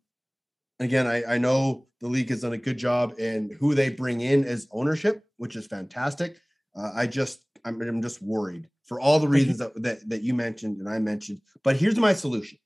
again, I, I know the league has done a good job in who they bring in as ownership, which is fantastic. Uh, I just I'm, I'm just worried for all the reasons that, that that you mentioned and I mentioned. But here's my solution.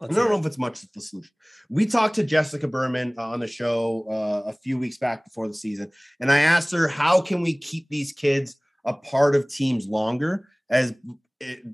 I Let's don't know it. if it's much of the solution. We talked to Jessica Berman uh, on the show uh, a few weeks back before the season, and I asked her how can we keep these kids a part of teams longer as it,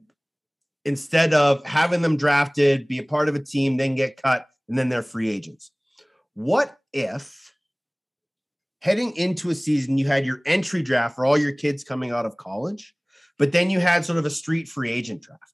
instead of having them drafted, be a part of a team, then get cut, and then they're free agents. What if heading into a season you had your entry draft for all your kids coming out of college, but then you had sort of a street free agent draft?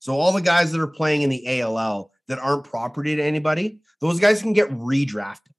So all the guys that are playing in the ALL that aren't property to anybody, those guys can get redrafted.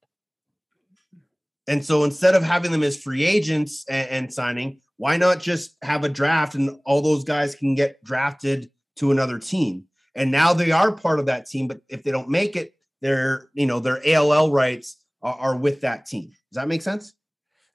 And so instead of having them as free agents and, and signing, why not just have a draft and all those guys can get drafted to another team? And now they are part of that team, but if they don't make it, their you know their ALL rights are, are with that team. Does that make sense?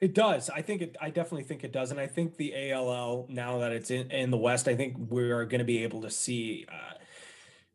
It does. I think it. I definitely think it does, and I think the ALL now that it's in, in the West, I think we are going to be able to see uh,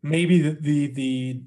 maybe the, the the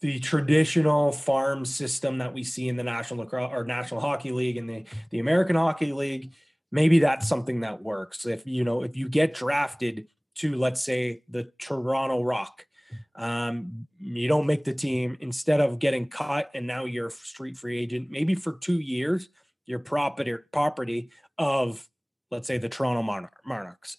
the traditional farm system that we see in the National Lacrosse or National Hockey League and the the American Hockey League. Maybe that's something that works. If you know, if you get drafted to, let's say, the Toronto Rock, um, you don't make the team instead of getting cut and now you're a street free agent, maybe for two years your property property of let's say the Toronto Monarch, Monarchs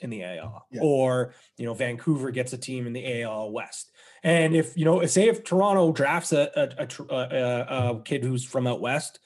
in the AL Yeah. or you know Vancouver gets a team in the AL West. And if you know say if Toronto drafts a a, a, a, a, a kid who's from out west,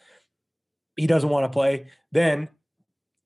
he doesn't want to play, then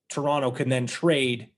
Toronto can then trade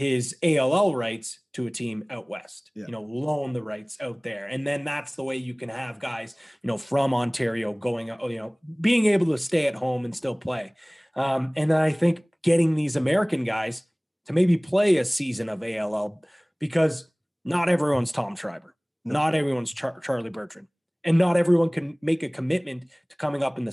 his ALL rights to a team out west. Yeah. You know, loan the rights out there, and then that's the way you can have guys, you know, from Ontario going, out, you know, being able to stay at home and still play. Um, and then I think getting these American guys to maybe play a season of ALL because not everyone's Tom Schreiber, No. not everyone's Char- Charlie Bertrand, and not everyone can make a commitment to coming up in the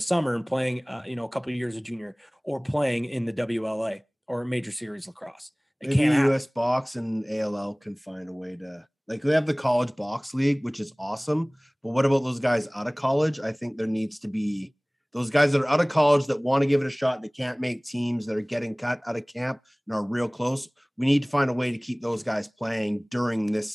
summer and playing, uh, you know, a couple of years of junior or playing in the WLA or Major Series lacrosse. It Maybe. US box and ALL can find a way to like they have the college box league, which is awesome. But what about those guys out of college? I think there needs to be those guys that are out of college that want to give it a shot. They can't make teams that are getting cut out of camp and are real close. We need to find a way to keep those guys playing during this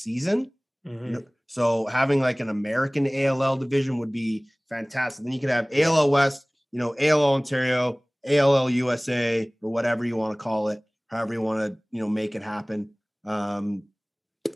season. Mhm. You know, So having like an American ALL division would be fantastic. Then you could have ALL West, you know, ALL Ontario, ALL USA, or whatever you want to call it, however you want to, you know, make it happen. Um,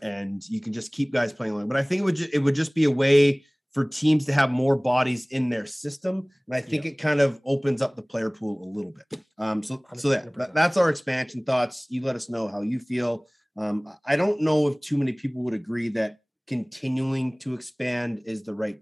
and you can just keep guys playing along. But I think it would ju- it would just be a way for teams to have more bodies in their system, and I think it kind of opens up the player pool a little bit. Um, so so that, 100%. that's our expansion thoughts. You let us know how you feel. Um, I don't know if too many people would agree that continuing to expand is the right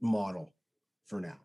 model for now.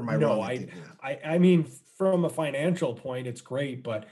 Or am I No, I- I, I mean, from a financial point, it's great, but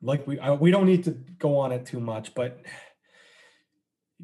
like we I, we don't need to go on it too much. But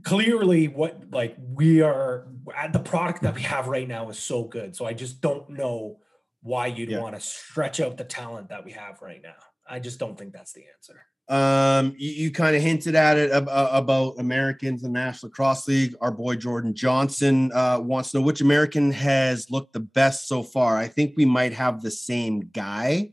clearly, what like we are at the product that we have right now is so good. So I just don't know why you'd Yeah. want to stretch out the talent that we have right now. I just don't think that's the answer. Um, you, you kind of hinted at it ab- uh, about Americans in the National Lacrosse League. Our boy Jordan Johnson uh, wants to know which American has looked the best so far. I think we might have the same guy.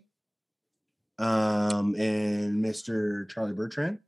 Um, and Mr. Charlie Bertrand.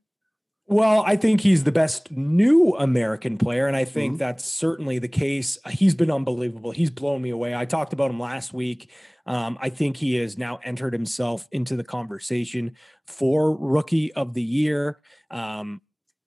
Well, I think he's the best new American player, and I think Mhm. that's certainly the case. He's been unbelievable. He's blown me away. I talked about him last week. Um, I think he has now entered himself into the conversation for Rookie of the Year. Um,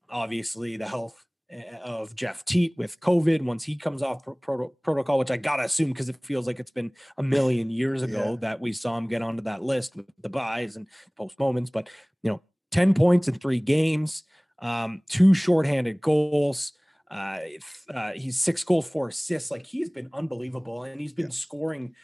obviously, the health uh, of Jeff Teat with COVID once he comes off pro- proto- protocol, which I gotta assume because it feels like it's been a million years ago Yeah. that we saw him get onto that list with the buys and post moments. But you know, 10 points in three games, um, two shorthanded goals. Uh, if, uh, he's six goals, four assists. Like he's been unbelievable, and he's been Yeah. scoring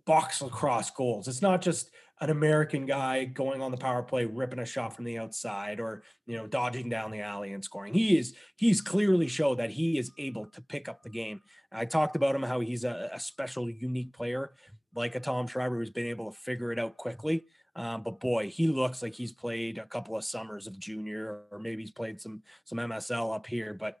box lacrosse goals. It's not just an American guy going on the power play, ripping a shot from the outside, or you know, dodging down the alley and scoring. He is he's clearly showed that he is able to pick up the game. I talked about him how he's a, a special, unique player, like a Tom Schreiber who's been able to figure it out quickly. Um, but boy, he looks like he's played a couple of summers of junior, or maybe he's played some some MSL up here. But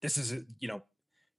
this is, you know,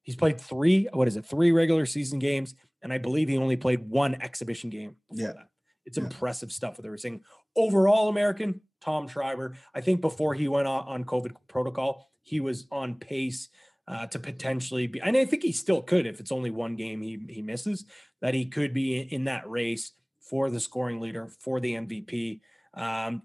he's played three. What is it? Three regular season games, and I believe he only played one exhibition game. Before Yeah. that. It's Yeah. impressive stuff what they were saying. Overall, American Tom Schreiber. I think before he went on, COVID protocol, he was on pace uh, to potentially be, and I think he still could if it's only one game he he misses, that he could be in, that race for the scoring leader for the MVP. Um,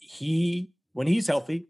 he when he's healthy,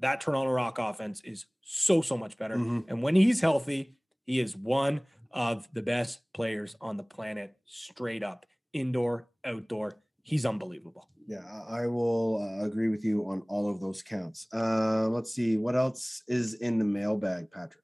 that Toronto Rock offense is so so much better, Mhm. and when he's healthy, he is one of the best players on the planet, straight up, indoor, outdoor. He's unbelievable. Yeah, I will uh, agree with you on all of those counts. Uh, let's see what else is in the mailbag, Patrick.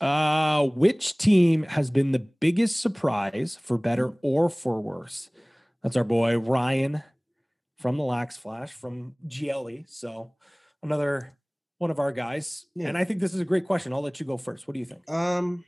Uh, which team has been the biggest surprise for better or for worse? That's our boy Ryan from the Lax Flash from GLE. So another one of our guys. Yeah. And I think this is a great question. I'll let you go first. What do you think? Um,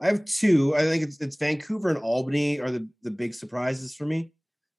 I have two. I think it's it's Vancouver and Albany are the the big surprises for me.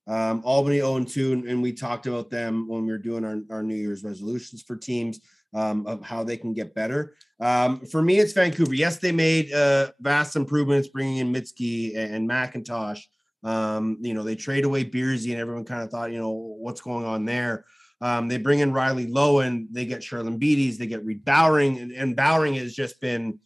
Um, Albany 0 and 2, and, we talked about them when we were doing our, our New Year's resolutions for teams um, of how they can get better. Um, for me, it's Vancouver. Yes, they made uh, vast improvements bringing in Mitski and, and McIntosh. Um, you know, they trade away Beersy, and everyone kind of thought, you know, what's going on there. Um, they bring in Riley Lowen, they get Sherlin Beatties, they get Reid Bowering, and, and Bowering has just been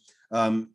um,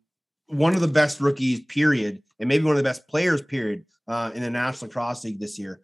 one of the best rookies, period, and maybe one of the best players, period, uh, in the National Lacrosse League this year.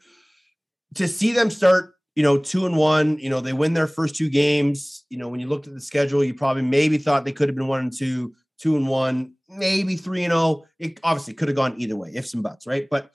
To see them start, you know, two and one, you know, they win their first two games. You know, when you looked at the schedule, you probably maybe thought they could have been one and two, two and one, maybe three and oh. It obviously could have gone either way, ifs and buts, right? But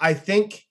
I think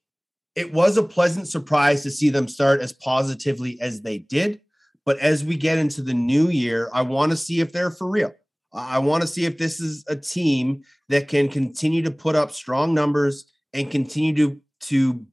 it was a pleasant surprise to see them start as positively as they did. But as we get into the new year, I want to see if they're for real. I want to see if this is a team that can continue to put up strong numbers and continue to to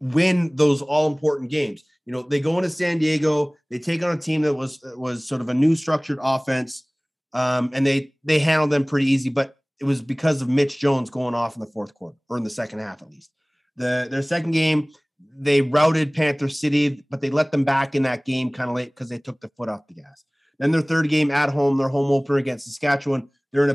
win those all important games. You know, they go into San Diego, they take on a team that was was sort of a new structured offense, um, and they they handled them pretty easy. But it was because of Mitch Jones going off in the fourth quarter or in the second half at least. The their second game, they routed Panther City, but they let them back in that game kind of late because they took the foot off the gas. Then their third game at home, their home opener against Saskatchewan, they're in a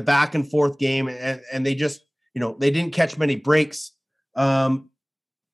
back and forth game, and, and they just, you know, they didn't catch many breaks. Um,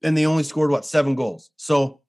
and they only scored what seven goals. So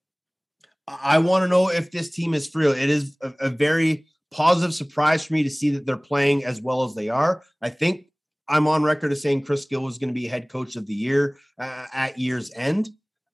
I want to know if this team is for real. It is a, a very positive surprise for me to see that they're playing as well as they are. I think I'm on record as saying Chris Gill was going to be head coach of the year uh, at year's end.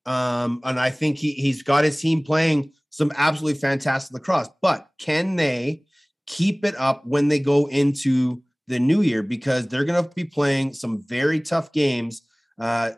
Um, and I think he, he's got his team playing some absolutely fantastic lacrosse. But can they keep it up when they go into the new year? Because they're going to be playing some very tough games uh,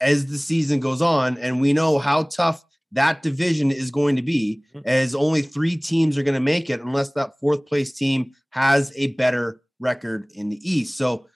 as the season goes on. And we know how tough that division is going to be, as only three teams are going to make it unless that fourth place team has a better record in the East. So,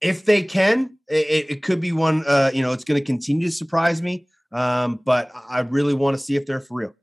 if they can, it, it could be one. Uh, you know, it's going to continue to surprise me. Um, but I really want to see if they're for real.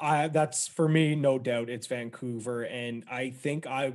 I that's for me, no doubt. It's Vancouver, and I think I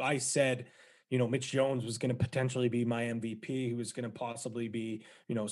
I said, you know, Mitch Jones was going to potentially be my MVP. He was going to possibly be, you know,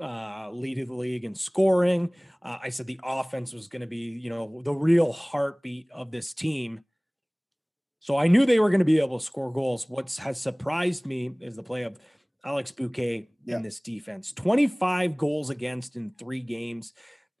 uh, lead of the league in scoring. Uh, I said the offense was going to be, you know, the real heartbeat of this team. So I knew they were going to be able to score goals. What has surprised me is the play of Alex Buque Yeah. in this defense. 25 goals against in three games.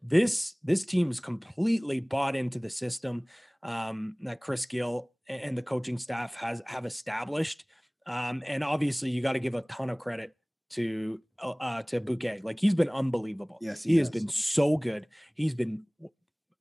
This this team is completely bought into the system um, that Chris Gill and the coaching staff has have established. Um, and obviously, you got to give a ton of credit to uh, uh, to Buque. Like he's been unbelievable. Yes, he, he has has. been so good. He's been,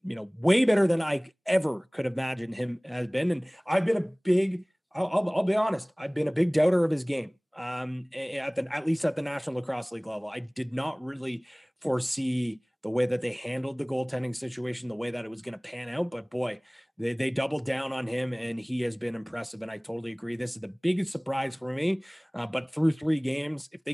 you know, way better than I ever could imagine him has been. And I've been a big. I'll, I'll, I'll be honest. I've been a big doubter of his game. Um, at the at least at the National Lacrosse League level, I did not really foresee the way that they handled the goaltending situation, the way that it was going to pan out. But boy, they, they doubled down on him and he has been impressive. And I totally agree. This is the biggest surprise for me. Uh, but through three games, if they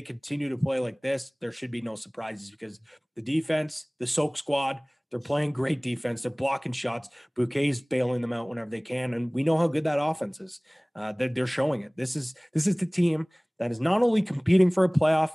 continue to play like this, there should be no surprises because the defense, the soak squad, they're playing great defense. They're blocking shots. Buque's bailing them out whenever they can, and we know how good that offense is. Uh, they're, they're showing it. This is this is the team that is not only competing for a playoff,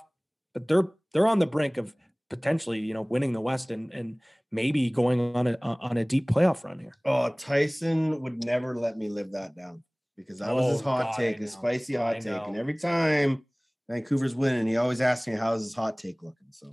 but they're they're on the brink of potentially, you know, winning the West and and maybe going on a on a deep playoff run here. Oh, Tyson would never let me live that down because that was his Oh, hot God, take, his spicy hot I take. And every time Vancouver's winning, he always asks me how's his hot take looking. So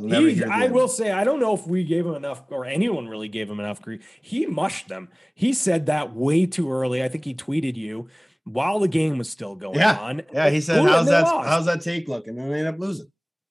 He, I will say, I don't know if we gave him enough, or anyone really gave him enough grief. He mushed them. He said that way too early. I think he tweeted you while the game was still going Yeah. on. Yeah, he said, "How's that? lost." How's that take looking?" And they end up losing.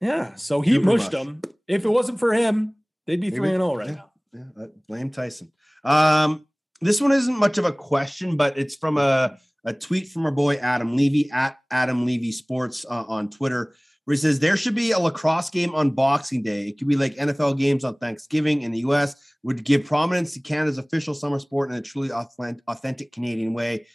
Yeah, so he Super mushed mush. them. If it wasn't for him, they'd be three and zero right yeah. now. Yeah, uh, blame Tyson. Um, this one isn't much of a question, but it's from a, a tweet from our boy Adam Levy at Adam Levy Sports uh, on Twitter, where he says there should be a lacrosse game on Boxing Day. It could be like NFL games on Thanksgiving in the U.S. Would give prominence to Canada's official summer sport in a truly authentic Canadian way.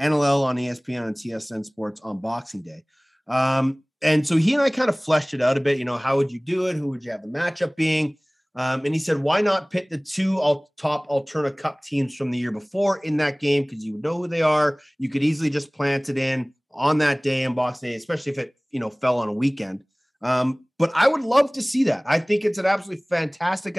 NLL on ESPN and TSN Sports on Boxing Day. Um, and so he and I kind of fleshed it out a bit. You know, how would you do it? Who would you have the matchup being? Um, and he said, why not pit the two al- top Alterna Cup teams from the year before in that game? Because you would know who they are. You could easily just plant it in on that day in Boxing Day, especially if it you know fell on a weekend. Um, but I would love to see that. I think it's an absolutely fantastic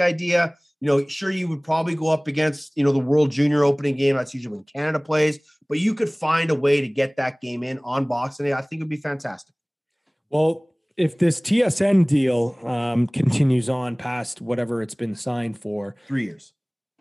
idea. You know, sure you would probably go up against you know the World Junior Opening game. That's usually when Canada plays, but you could find a way to get that game in on Boxing Day. I think it would be fantastic. Well, if this TSN deal um, continues on past whatever it's been signed for, Three years.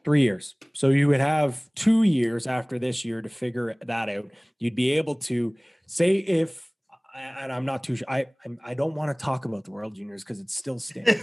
three years. So you would have two years after this year to figure that out. You'd be able to say if, and I'm not too sure. I I'm, I don't want to talk about the World Juniors because it's still standing.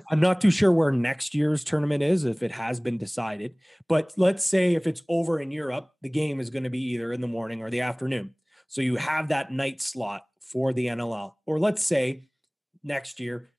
I'm not too sure where next year's tournament is if it has been decided. But let's say if it's over in Europe, the game is going to be either in the morning or the afternoon. So you have that night slot for the NLL. Or let's say next year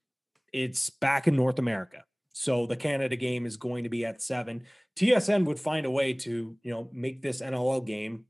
it's back in North America. So the Canada game is going to be at seven. TSN would find a way to, you know, make this NLL game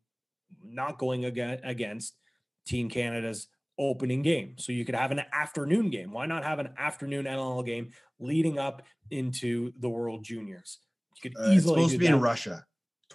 not going aga- against Team Canada's opening game. So you could have an afternoon game. Why not have an afternoon NLL game leading up into the World Juniors? You could Uh, it's easily supposed to be in. Russia.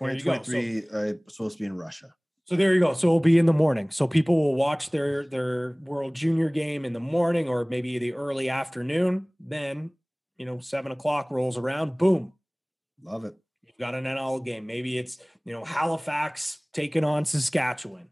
There you go. So- 2023 uh, supposed to be in Russia. So there you go. So it'll be in the morning. So people will watch their their World Junior game in the morning or maybe the early afternoon. Then, you know, seven o'clock rolls around. Boom, Love it. you've got an NL game. Maybe it's you know Halifax taking on Saskatchewan,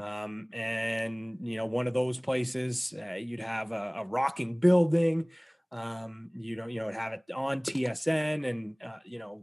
um, and you know one of those places uh, you'd have a, a rocking building. Um, you know, you know, have it on TSN, and uh, you know,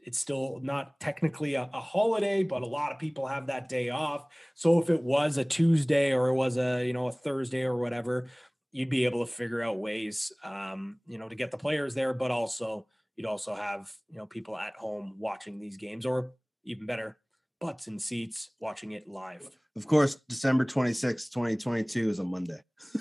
it's still not technically a, a holiday, but a lot of people have that day off. So if it was a Tuesday or it was a you know a Thursday or whatever, you'd be able to figure out ways, um, you know, to get the players there, but also you'd also have you know people at home watching these games, or even better, butts in seats watching it live. Of course, December 26th, 2022 is a Monday.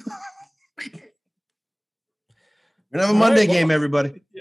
We're gonna have a All right, Monday well- game, everybody.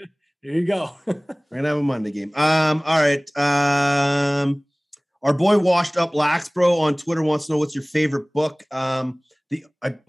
There you go. We're gonna have a Monday game. Um, all right. Um, our boy washed up Laxbro on Twitter wants to know what's your favorite book. Um, the I,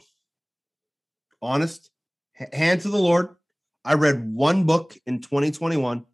honest h- hand to the Lord. I read one book in 2021,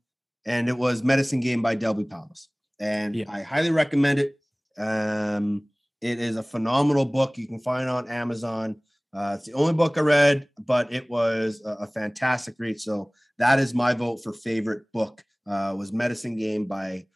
and it was Medicine Game by Delby Powless, and Yeah. I highly recommend it. Um, it is a phenomenal book. You can find on Amazon. Uh, it's the only book I read, but it was a, a fantastic read. So that is my vote for favorite book. Uh, was Medicine Game by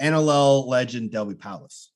NLL legend Delby Powless.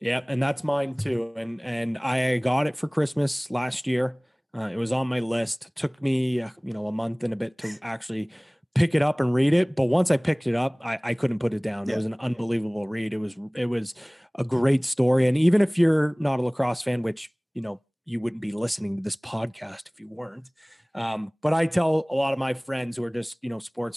Yep, and that's mine too. And and I got it for Christmas last year. Uh, it was on my list. It took me, uh, you know, a month and a bit to actually pick it up and read it. But once I picked it up, I, I couldn't put it down. Yeah. It was an unbelievable read. It was it was a great story. And even if you're not a lacrosse fan, which you know you wouldn't be listening to this podcast if you weren't. Um, but I tell a lot of my friends who are just you know sports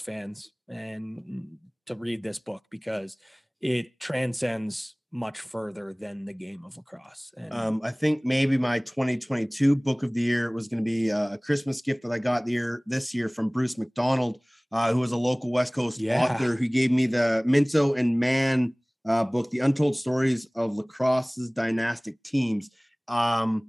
fans and to read this book because it transcends much further than the game of lacrosse. And Um, I think maybe my 2022 book of the year was going to be uh, a Christmas gift that I got the year this year from Bruce McDonald, uh, who was a local West Coast Yeah. author who gave me the Minto and Mann uh, book, The Untold Stories of Lacrosse's Dynastic Teams. Um,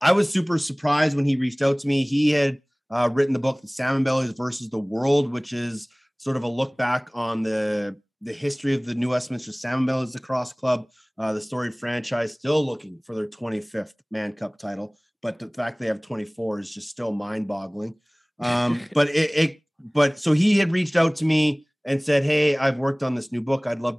I was super surprised when he reached out to me. He had uh, written the book, The Salmon Bellies versus the World, which is sort of a look back on the the history of the New Westminster Salmon Bellies Lacrosse Club uh, the storied franchise still looking for their 25th Mann Cup title, but the fact they have 24 is just still mind-boggling. Um, but it, it, but so he had reached out to me and said, "Hey, I've worked on this new book. I'd love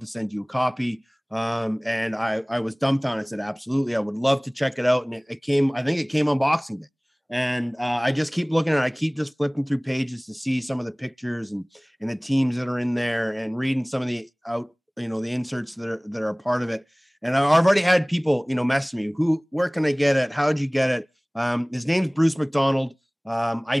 to send you a copy." Um, and I I was dumbfounded. I said, "Absolutely, I would love to check it out." And it, it came, I think it came on Boxing Day. And uh, I just keep looking at. I keep just flipping through pages to see some of the pictures and and the teams that are in there and reading some of the out, you know, the inserts that are that are part of it. And I've already had people, you know, mess me. Who, where can I get it? How'd you get it? Um, his name's Bruce McDonald. Um, I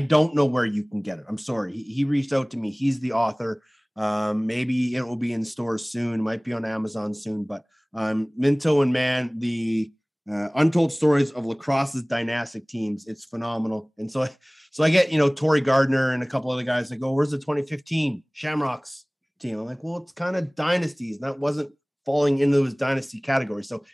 don't know where you can get it. I'm sorry. He, he reached out to me. He's the author. Um, maybe it will be in stores soon. Might be on Amazon soon. But um, Minto and Mann, the uh, untold stories of lacrosse's dynastic teams. It's phenomenal. And so, so I get you know Tori Gardner and a couple other guys that go, "Where's the 2015 Shamrocks team?" I'm like, "Well, it's kind of dynasties. And that wasn't falling into his dynasty category. So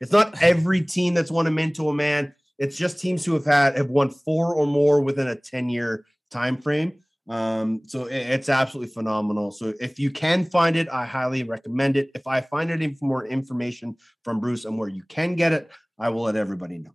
it's not every team that's won a Minto a man. It's just teams who have had have won four or more within a 10 year time frame. Um, so it- it's absolutely phenomenal. So if you can find it, I highly recommend it. If I find any more information from Bruce on where you can get it, I will let everybody know.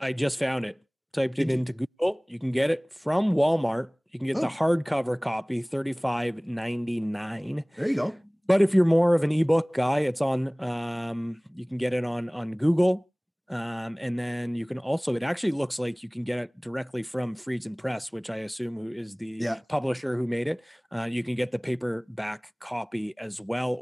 I just found it. Typed it into Google. You can get it from Walmart. You can get the Oh. hardcover copy, thirty five ninety nine. There you go. But if you're more of an ebook guy, it's on. Um, you can get it on on Google, um, and then you can also. It actually looks like you can get it directly from Friesen Press, which I assume who is the Yeah. publisher who made it. Uh, you can get the paperback copy as well,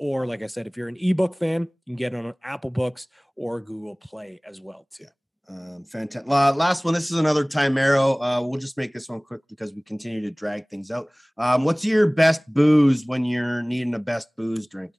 or like I said, if you're an ebook fan, you can get it on Apple Books or Google Play as well too. Um, fantastic. last one. This is another time arrow. Uh, we'll just make this one quick because we continue to drag things out. Um, what's your best booze when you're needing a best booze drink?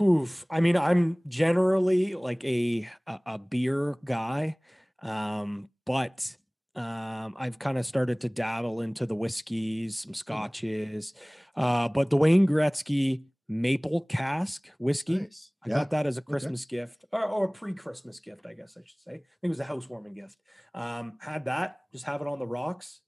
Oof. I mean, I'm generally like a a, a beer guy, um, but um, I've kind of started to dabble into the whiskeys, some scotches. Uh, but the Wayne Gretzky maple cask whiskey, Nice. I Yeah. got that as a Christmas gift or, or a pre-Christmas gift, I guess I should say. I think it was a housewarming gift. Um, had that, just have it on the rocks.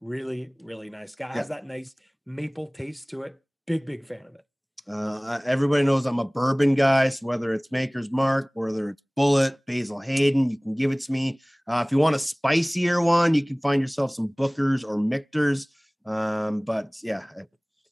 Really, really nice. Guy has that nice maple taste to it. Big, big fan of it. Uh, everybody knows I'm a bourbon guy. So whether it's Maker's Mark, whether it's Bulleit, Basil Hayden, you can give it to me. Uh, if you want a spicier one, you can find yourself some Bookers or Michter's. Um, but yeah,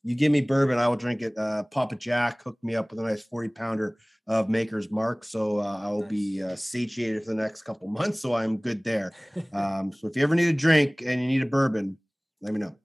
you give me bourbon, I will drink it. Uh, Papa Jack hooked me up with a nice 40 pounder of Maker's Mark. So uh, I will be uh, satiated for the next couple months. So I'm good there. Um, so if you ever need a drink and you need a bourbon, let me know.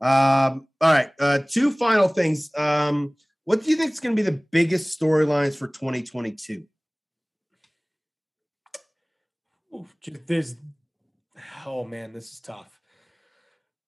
Um, all right. Uh, two final things. Um, what do you think is going to be the biggest storylines for 2022? Oof, j- there's oh man, this is tough.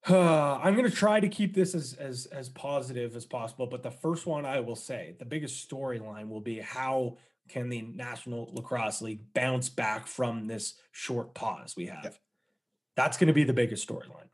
Uh, I'm gonna try to keep this as as as positive as possible, but the first one I will say, the biggest storyline will be how can the National Lacrosse League bounce back from this short pause we have. That's going to be the biggest storyline,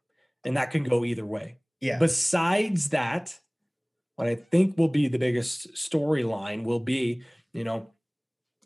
and that can go either way. Yeah. Besides that, what I think will be the biggest storyline will be, you know,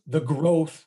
the growth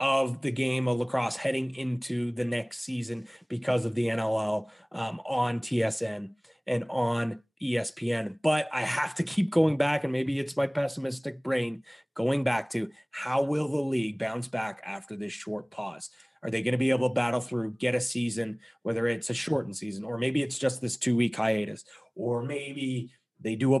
of the game of lacrosse heading into the next season because of the NLL um, on TSN and on ESPN. But I have to keep going back, and maybe it's my pessimistic brain going back to how will the league bounce back after this short pause? Are they going to be able to battle through, get a season, whether it's a shortened season, or maybe it's just this two week hiatus, or maybe they do a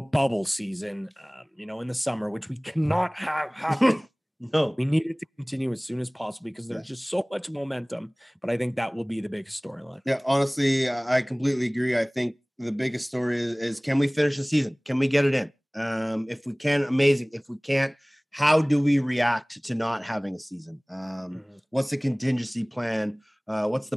bubble season, um, you know, in the summer, which we cannot have happen. No. we need it to continue as soon as possible because there's just so much momentum. But I think that will be the biggest storyline. Yeah, honestly, I I completely agree. I think the biggest story is, is can we finish the season? Can we get it in? Um, if we can, amazing. If we can't, how do we react to not having a season? Um, Mhm. what's the contingency plan? Uh, what's the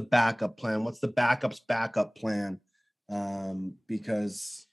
backup plan? What's the backup's backup plan? Um, because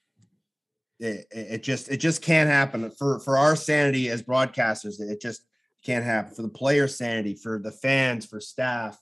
it, it it just it just can't happen for for our sanity as broadcasters. It just can't happen for the player sanity, for the fans, for staff,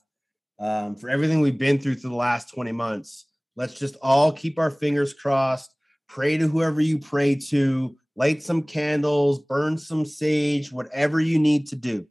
um, for everything we've been through through the last twenty months. Let's just all keep our fingers crossed. Pray to whoever you pray to. Light some candles, burn some sage, whatever you need to do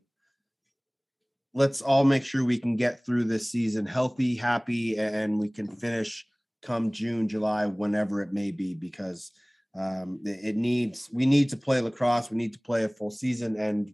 let's all make sure we can get through this season healthy, happy, and we can finish come June, July, whenever it may be, because um, it it needs we need to play lacrosse, we need to play a full season, and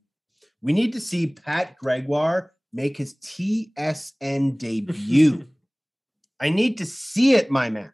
we need to see Pat Gregoire make his TSN debut. I need to see it, my man.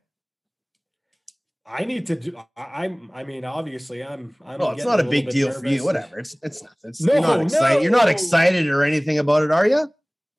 I need to do. I, I'm. I mean, obviously, I'm. I'm. Well, it's not a little big bit deal for you. Whatever. It's it's nothing. It's, you're No, not excited. You're not excited or anything about it, are you?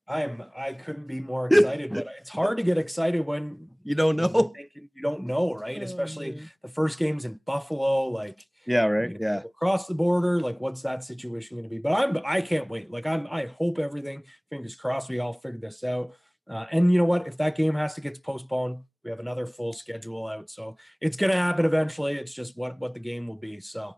I'm. I couldn't be more excited, but it's hard to get excited when You don't know. you don't know, right? Especially the first games in Buffalo, like Yeah, right. Yeah. Across the border, like what's that situation going to be? But I'm. I can't wait. Like I'm. I hope everything. Fingers crossed. We all figured this out. Uh, and you know what? If that game has to get postponed, we have another full schedule out. So it's going to happen eventually. It's just what what the game will be. So,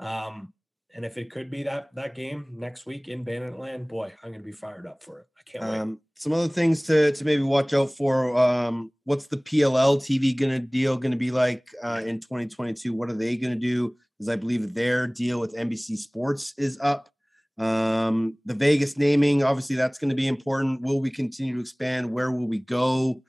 um, and if it could be that that game next week in Banditland, boy, I'm going to be fired up for it. I can't wait. Um, some other things to to maybe watch out for. Um, what's the PLL TV gonna deal gonna be like uh, in 2022? What are they gonna do? Because I believe their deal with NBC Sports is up. Um, the Vegas naming, obviously, that's going to be important. Will we continue to expand? Where will we go?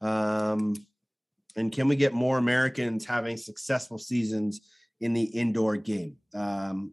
Um, and can we get more Americans having successful seasons in the indoor game? Um,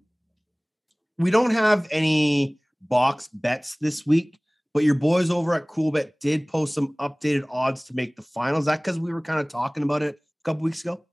we don't have any box bets this week, but your boys over at Coolbet did post some updated odds to make the finals. Is that because we were kind of talking about it a couple weeks ago?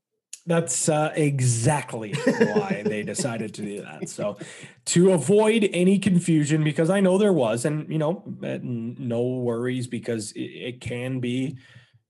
That's uh, exactly why they decided to do that. So, to avoid any confusion, because I know there was, and you know, no worries because it, it can be,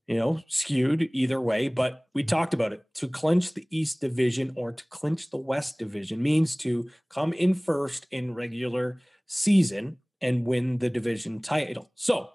you know, skewed either way. But we talked about it. To clinch the East Division or to clinch the West Division means to come in first in regular season and win the division title. So,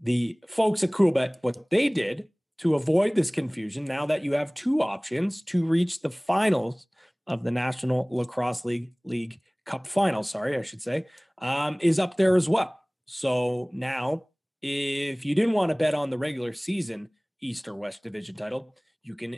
the folks at Coolbet, what they did to avoid this confusion, now that you have two options to reach the finals of the National Lacrosse League League Cup final, sorry, I should say, um, is up there as well. So now, if you didn't want to bet on the regular season East or West Division title, you can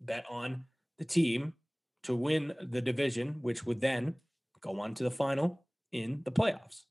bet on the team to win the division, which would then go on to the final in the playoffs.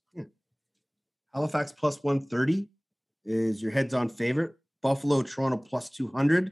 Halifax plus 130 is your heads on favorite. Buffalo, Toronto plus 200.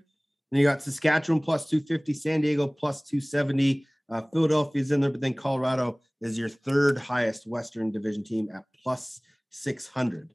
Then you got Saskatchewan plus 250, San Diego plus 270. Uh, Philadelphia's in there, but then Colorado is your third highest Western Division team at plus 600.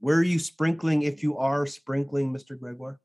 Where are you sprinkling if you are sprinkling, Mr. Gregoire?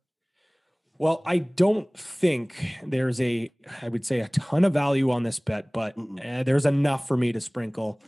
Well, I don't think there's a, I would say, a ton of value on this bet, but uh, there's enough for me to sprinkle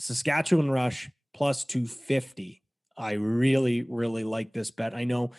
Saskatchewan Rush plus 250. I really, really like this bet. I know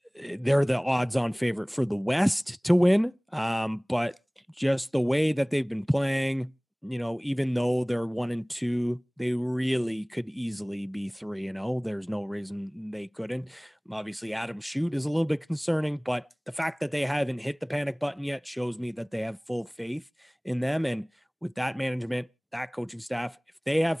uh, they're the odds on favorite for the West to win, um, but just the way that they've been playing, you know, even though they're one and two, they really could easily be three and oh. There's no reason they couldn't. Obviously, Adam Shoot is a little bit concerning, but the fact that they haven't hit the panic button yet shows me that they have full faith in them. And with that management, that coaching staff, if they have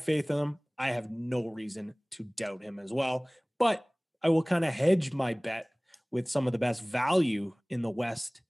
faith in them, I have no reason to doubt him as well. But I will kind of hedge my bet with some of the best value in the West.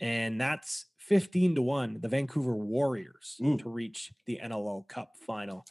And that's 15 to 1, the Vancouver Warriors Mm. to reach the NLL Cup final.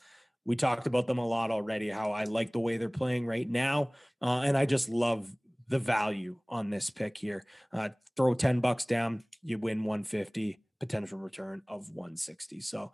We talked about them a lot already, how I like the way they're playing right now. Uh, and I just love the value on this pick here. Uh, throw 10 bucks down, you win 150, potential return of 160. So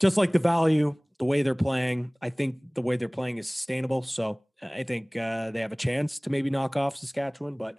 just like the value, the way they're playing, I think the way they're playing is sustainable. So I think uh, they have a chance to maybe knock off Saskatchewan. But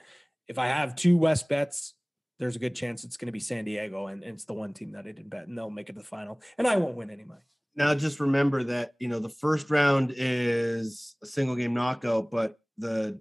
if I have two West bets, there's a good chance it's going to be San Diego, and, and it's the one team that I didn't bet, and they'll make it to the final, and I won't win any money. Now, just remember that you know the first round is a single game knockout, but the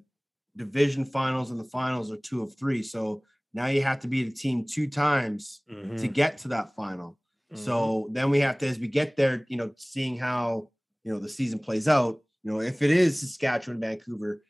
division finals and the finals are two of three. So now you have to beat a team two times to mm-hmm. get to that final. So mm-hmm. then we have to, as we get there, you know, seeing how you know the season plays out. You know, if it is Saskatchewan, Vancouver,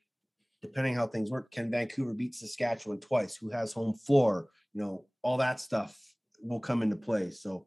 depending how things work, can Vancouver beat Saskatchewan twice? Who has home floor? You know, all that stuff will come into play. So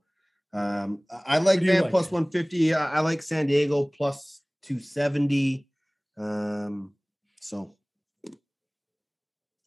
um, I like Van like? plus 150. I, I like San Diego plus 270. Um, so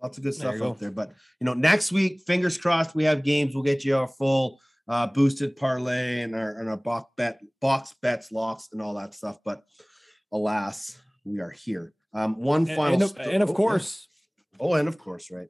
lots of good There stuff you go. out there. But you know, next week, fingers crossed, we have games. We'll get you our full uh, boosted parlay and our and our box bet box bets, locks, and all that stuff. But alas, we are here. Um, one final, and of, sto- and of oh, course, oh, and of course, right.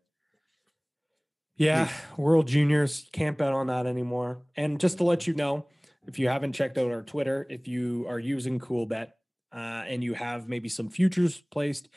Yeah, World Juniors can't bet on that anymore. And just to let you know, if you haven't checked out our Twitter, if you are using CoolBet uh, and you have maybe some futures placed,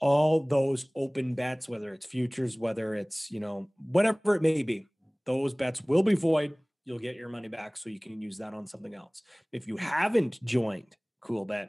all those open bets, whether it's futures, whether it's you know whatever it may be, those bets will be void. You'll get your money back, so you can use that on something else. If you haven't joined CoolBet,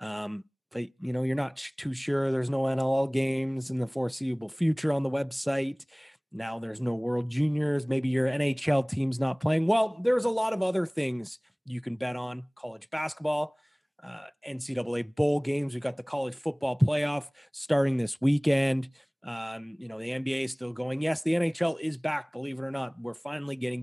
um, but you know you're not too sure, there's no NLL games in the foreseeable future on the website. Now there's no World Juniors. Maybe your NHL team's not playing. Well, there's a lot of other things you can bet on college basketball, uh, NCAA bowl games. We've got the college football playoff starting this weekend. Um, you know, the NBA is still going. Yes, the NHL is back, believe it or not. We're finally getting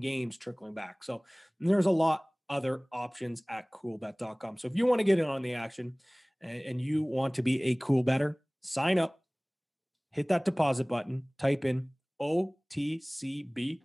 games trickling back. So there's a lot other options at coolbet.com. So if you want to get in on the action and, and you want to be a cool better, sign up, hit that deposit button, type in OTCB,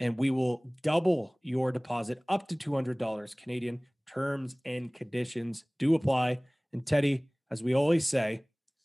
and we will double your deposit up to $200 Canadian. Terms and conditions do apply. And Teddy, as we always say,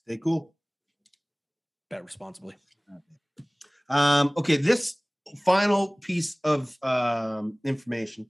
Stay cool. bet responsibly. Um, okay, this final piece of um, information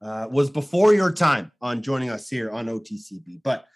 uh, was before your time on joining us here on OTCB, but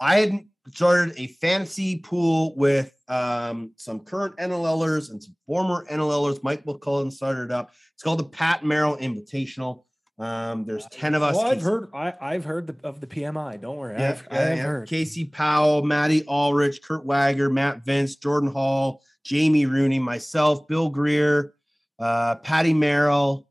I had started a fantasy pool with um, some current NLLers and some former NLLers. Mike McCullen started it up. It's called the Pat Merrill Invitational. Um, there's 10 of us. Well, I've Casey- heard I, I've heard the, of the PMI. Don't worry. yeah, I've, I yeah, have yeah. heard. Casey Powell, Matty Alrich, Kurt Wagger, Matt Vinc, Jordan Hall, Jamie Rooney, myself, Bill Greer, uh, Patty Merrill.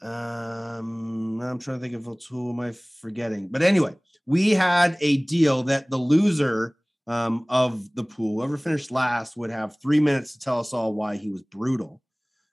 Um, I'm trying to think of who am I forgetting, but anyway, we had a deal that the loser um, of the pool, whoever finished last, would have three minutes to tell us all why he was brutal.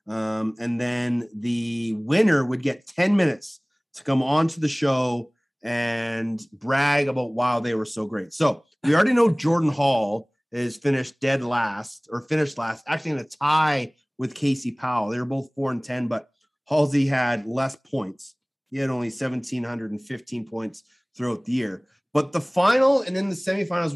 Um, and then the winner would get 10 minutes to come onto the show and brag about wow they were so great. So we already know Jordan Hall is finished dead last or finished last, actually in a tie with Casey Powell. They were both four and ten, but Halsey had less points. He had only 1,715 points throughout the year. But the final and in the semifinals,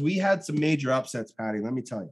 we had some major upsets, Patty. Let me tell you.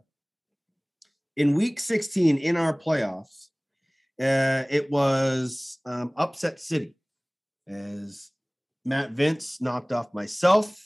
In week 16 in our playoffs, uh, it was um, upset city as Matt Vinc knocked off myself.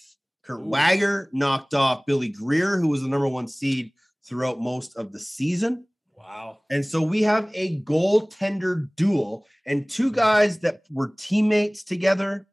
Kurt Wagger knocked off Billy Greer, who was the number one seed throughout most of the season. Wow. And so we have a goaltender duel and two guys that were teammates together,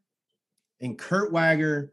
and Kurt Wagger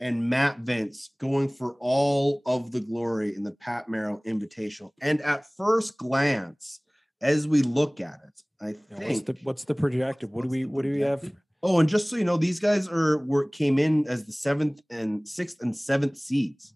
and Matt Vinc going for all of the glory in the Pat Merrill Invitational. And at first glance, as we look at it, I Yeah, think what's the what's the projected? What do we what do we have? Oh, and just so you know, these guys are were came in as the seventh and sixth and seventh seeds.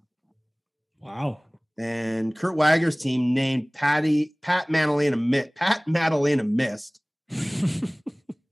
Wow. And Kurt Wagger's team named Patty Pat Madalena Pat Madalena Mist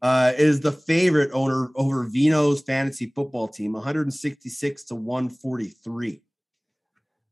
uh, is the favorite owner over Vino's fantasy football team, 166 to 143.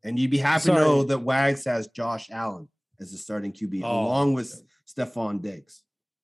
And you'd be happy to know that Wags has Josh Allen as the starting QB, Oh. along with Stefon Diggs.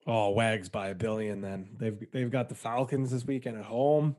Oh, Wags by a billion. Then they've they've got the Falcons this weekend at home.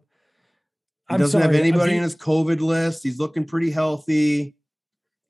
He I'm doesn't have sorry, anybody the- in his COVID list. He's looking pretty healthy.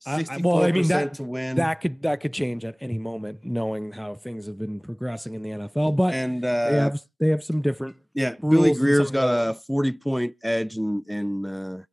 I- I- well, I mean that to win. that could that could change at any moment, knowing how things have been progressing in the NFL. But and they uh, have they have some different. yeah, Billy Greer's got a forty-point edge in in uh,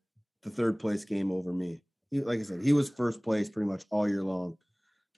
the third place game over me. He, like I said, he was first place pretty much all year long.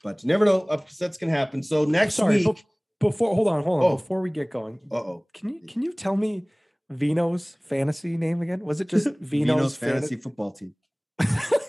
But you never know, upsets can happen. So next Sorry, week, before hold on, hold on. Oh. Before we get going, uh oh, can you can you tell me Vino's fantasy name again? Was it just Vino's, Vino's fantasy? fantasy football team.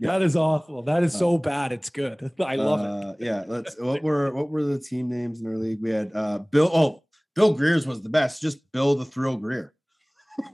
That is awful. That is so bad. It's good. I love it. Uh, yeah, let's. What were what were the team names in our league? We had uh, Bill. Oh, Bill Greer's was the best. Just Bill the Thrill Greer.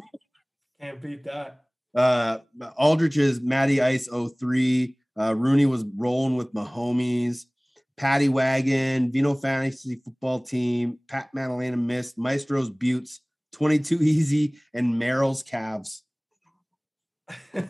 Can't beat that. Uh, Alrich's Matty Ice 03. Uh, Rooney was rolling with Mahomes. Patty Wagon, Vino Fantasy Football Team, Pat Madalena Mist, Maestro's Buttes, 22 Easy, and Merrill's Calves.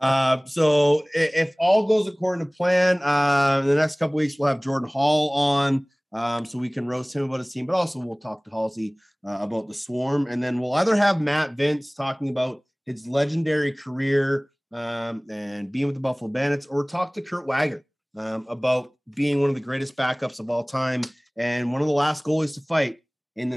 Uh, so i- if all goes according to plan, uh, the next couple weeks we'll have Jordan Hall on, um, so we can roast him about his team, but also we'll talk to Halsey uh, about the Swarm, and then we'll either have Matt Vinc talking about his legendary career um, and being with the Buffalo Bandits, or talk to Kurt Wagger um, about being one of the greatest backups of all time and one of the last goalies to fight in the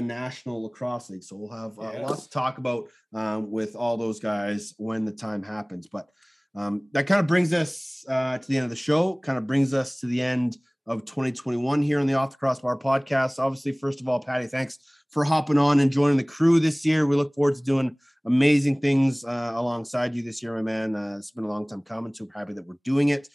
National Lacrosse League. So we'll have uh, lots to talk about um, with all those guys when the time happens. But um, that kind of brings us uh, to the end of the show, kind of brings us to the end of 2021 here on the Off the Crossbar podcast. Obviously, first of all, Patty, thanks for hopping on and joining the crew this year. We look forward to doing amazing things uh, alongside you this year, my man. Uh, it's been a long time coming, so we're happy that we're doing it.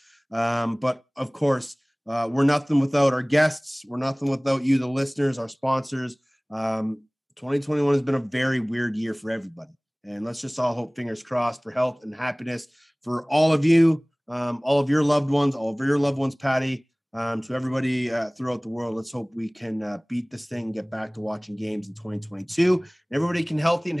Um, but of course, uh, we're nothing without our guests. We're nothing without you, the listeners, our sponsors. Um, 2021 has been a very weird year for everybody. And let's just all hope, fingers crossed, for health and happiness for all of you, um, all of your loved ones, all of your loved ones, Patty, um, to everybody uh, throughout the world. Let's hope we can uh, beat this thing and get back to watching games in 2022. Everybody can healthy and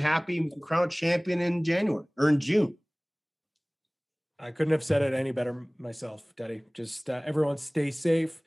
happy and crown champion in January or in June. I couldn't have said it any better myself, Daddy. Just uh, everyone stay safe,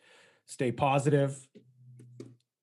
stay positive.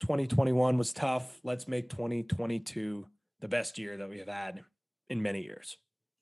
2021 was tough. Let's make 2022 the best year that we have had in many years.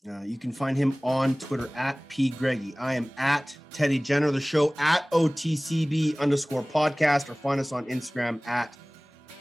Uh, you can find him on Twitter at P Greggy. I am at Teddy Jenner, the show at OTCB underscore podcast, or find us on Instagram at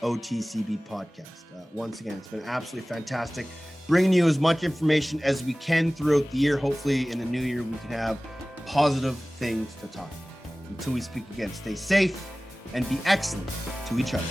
OTCB podcast. Uh, once again, it's been absolutely fantastic bringing you as much information as we can throughout the year. Hopefully, in the new year, we can have positive things to talk. Until we speak again, stay safe and be excellent to each other.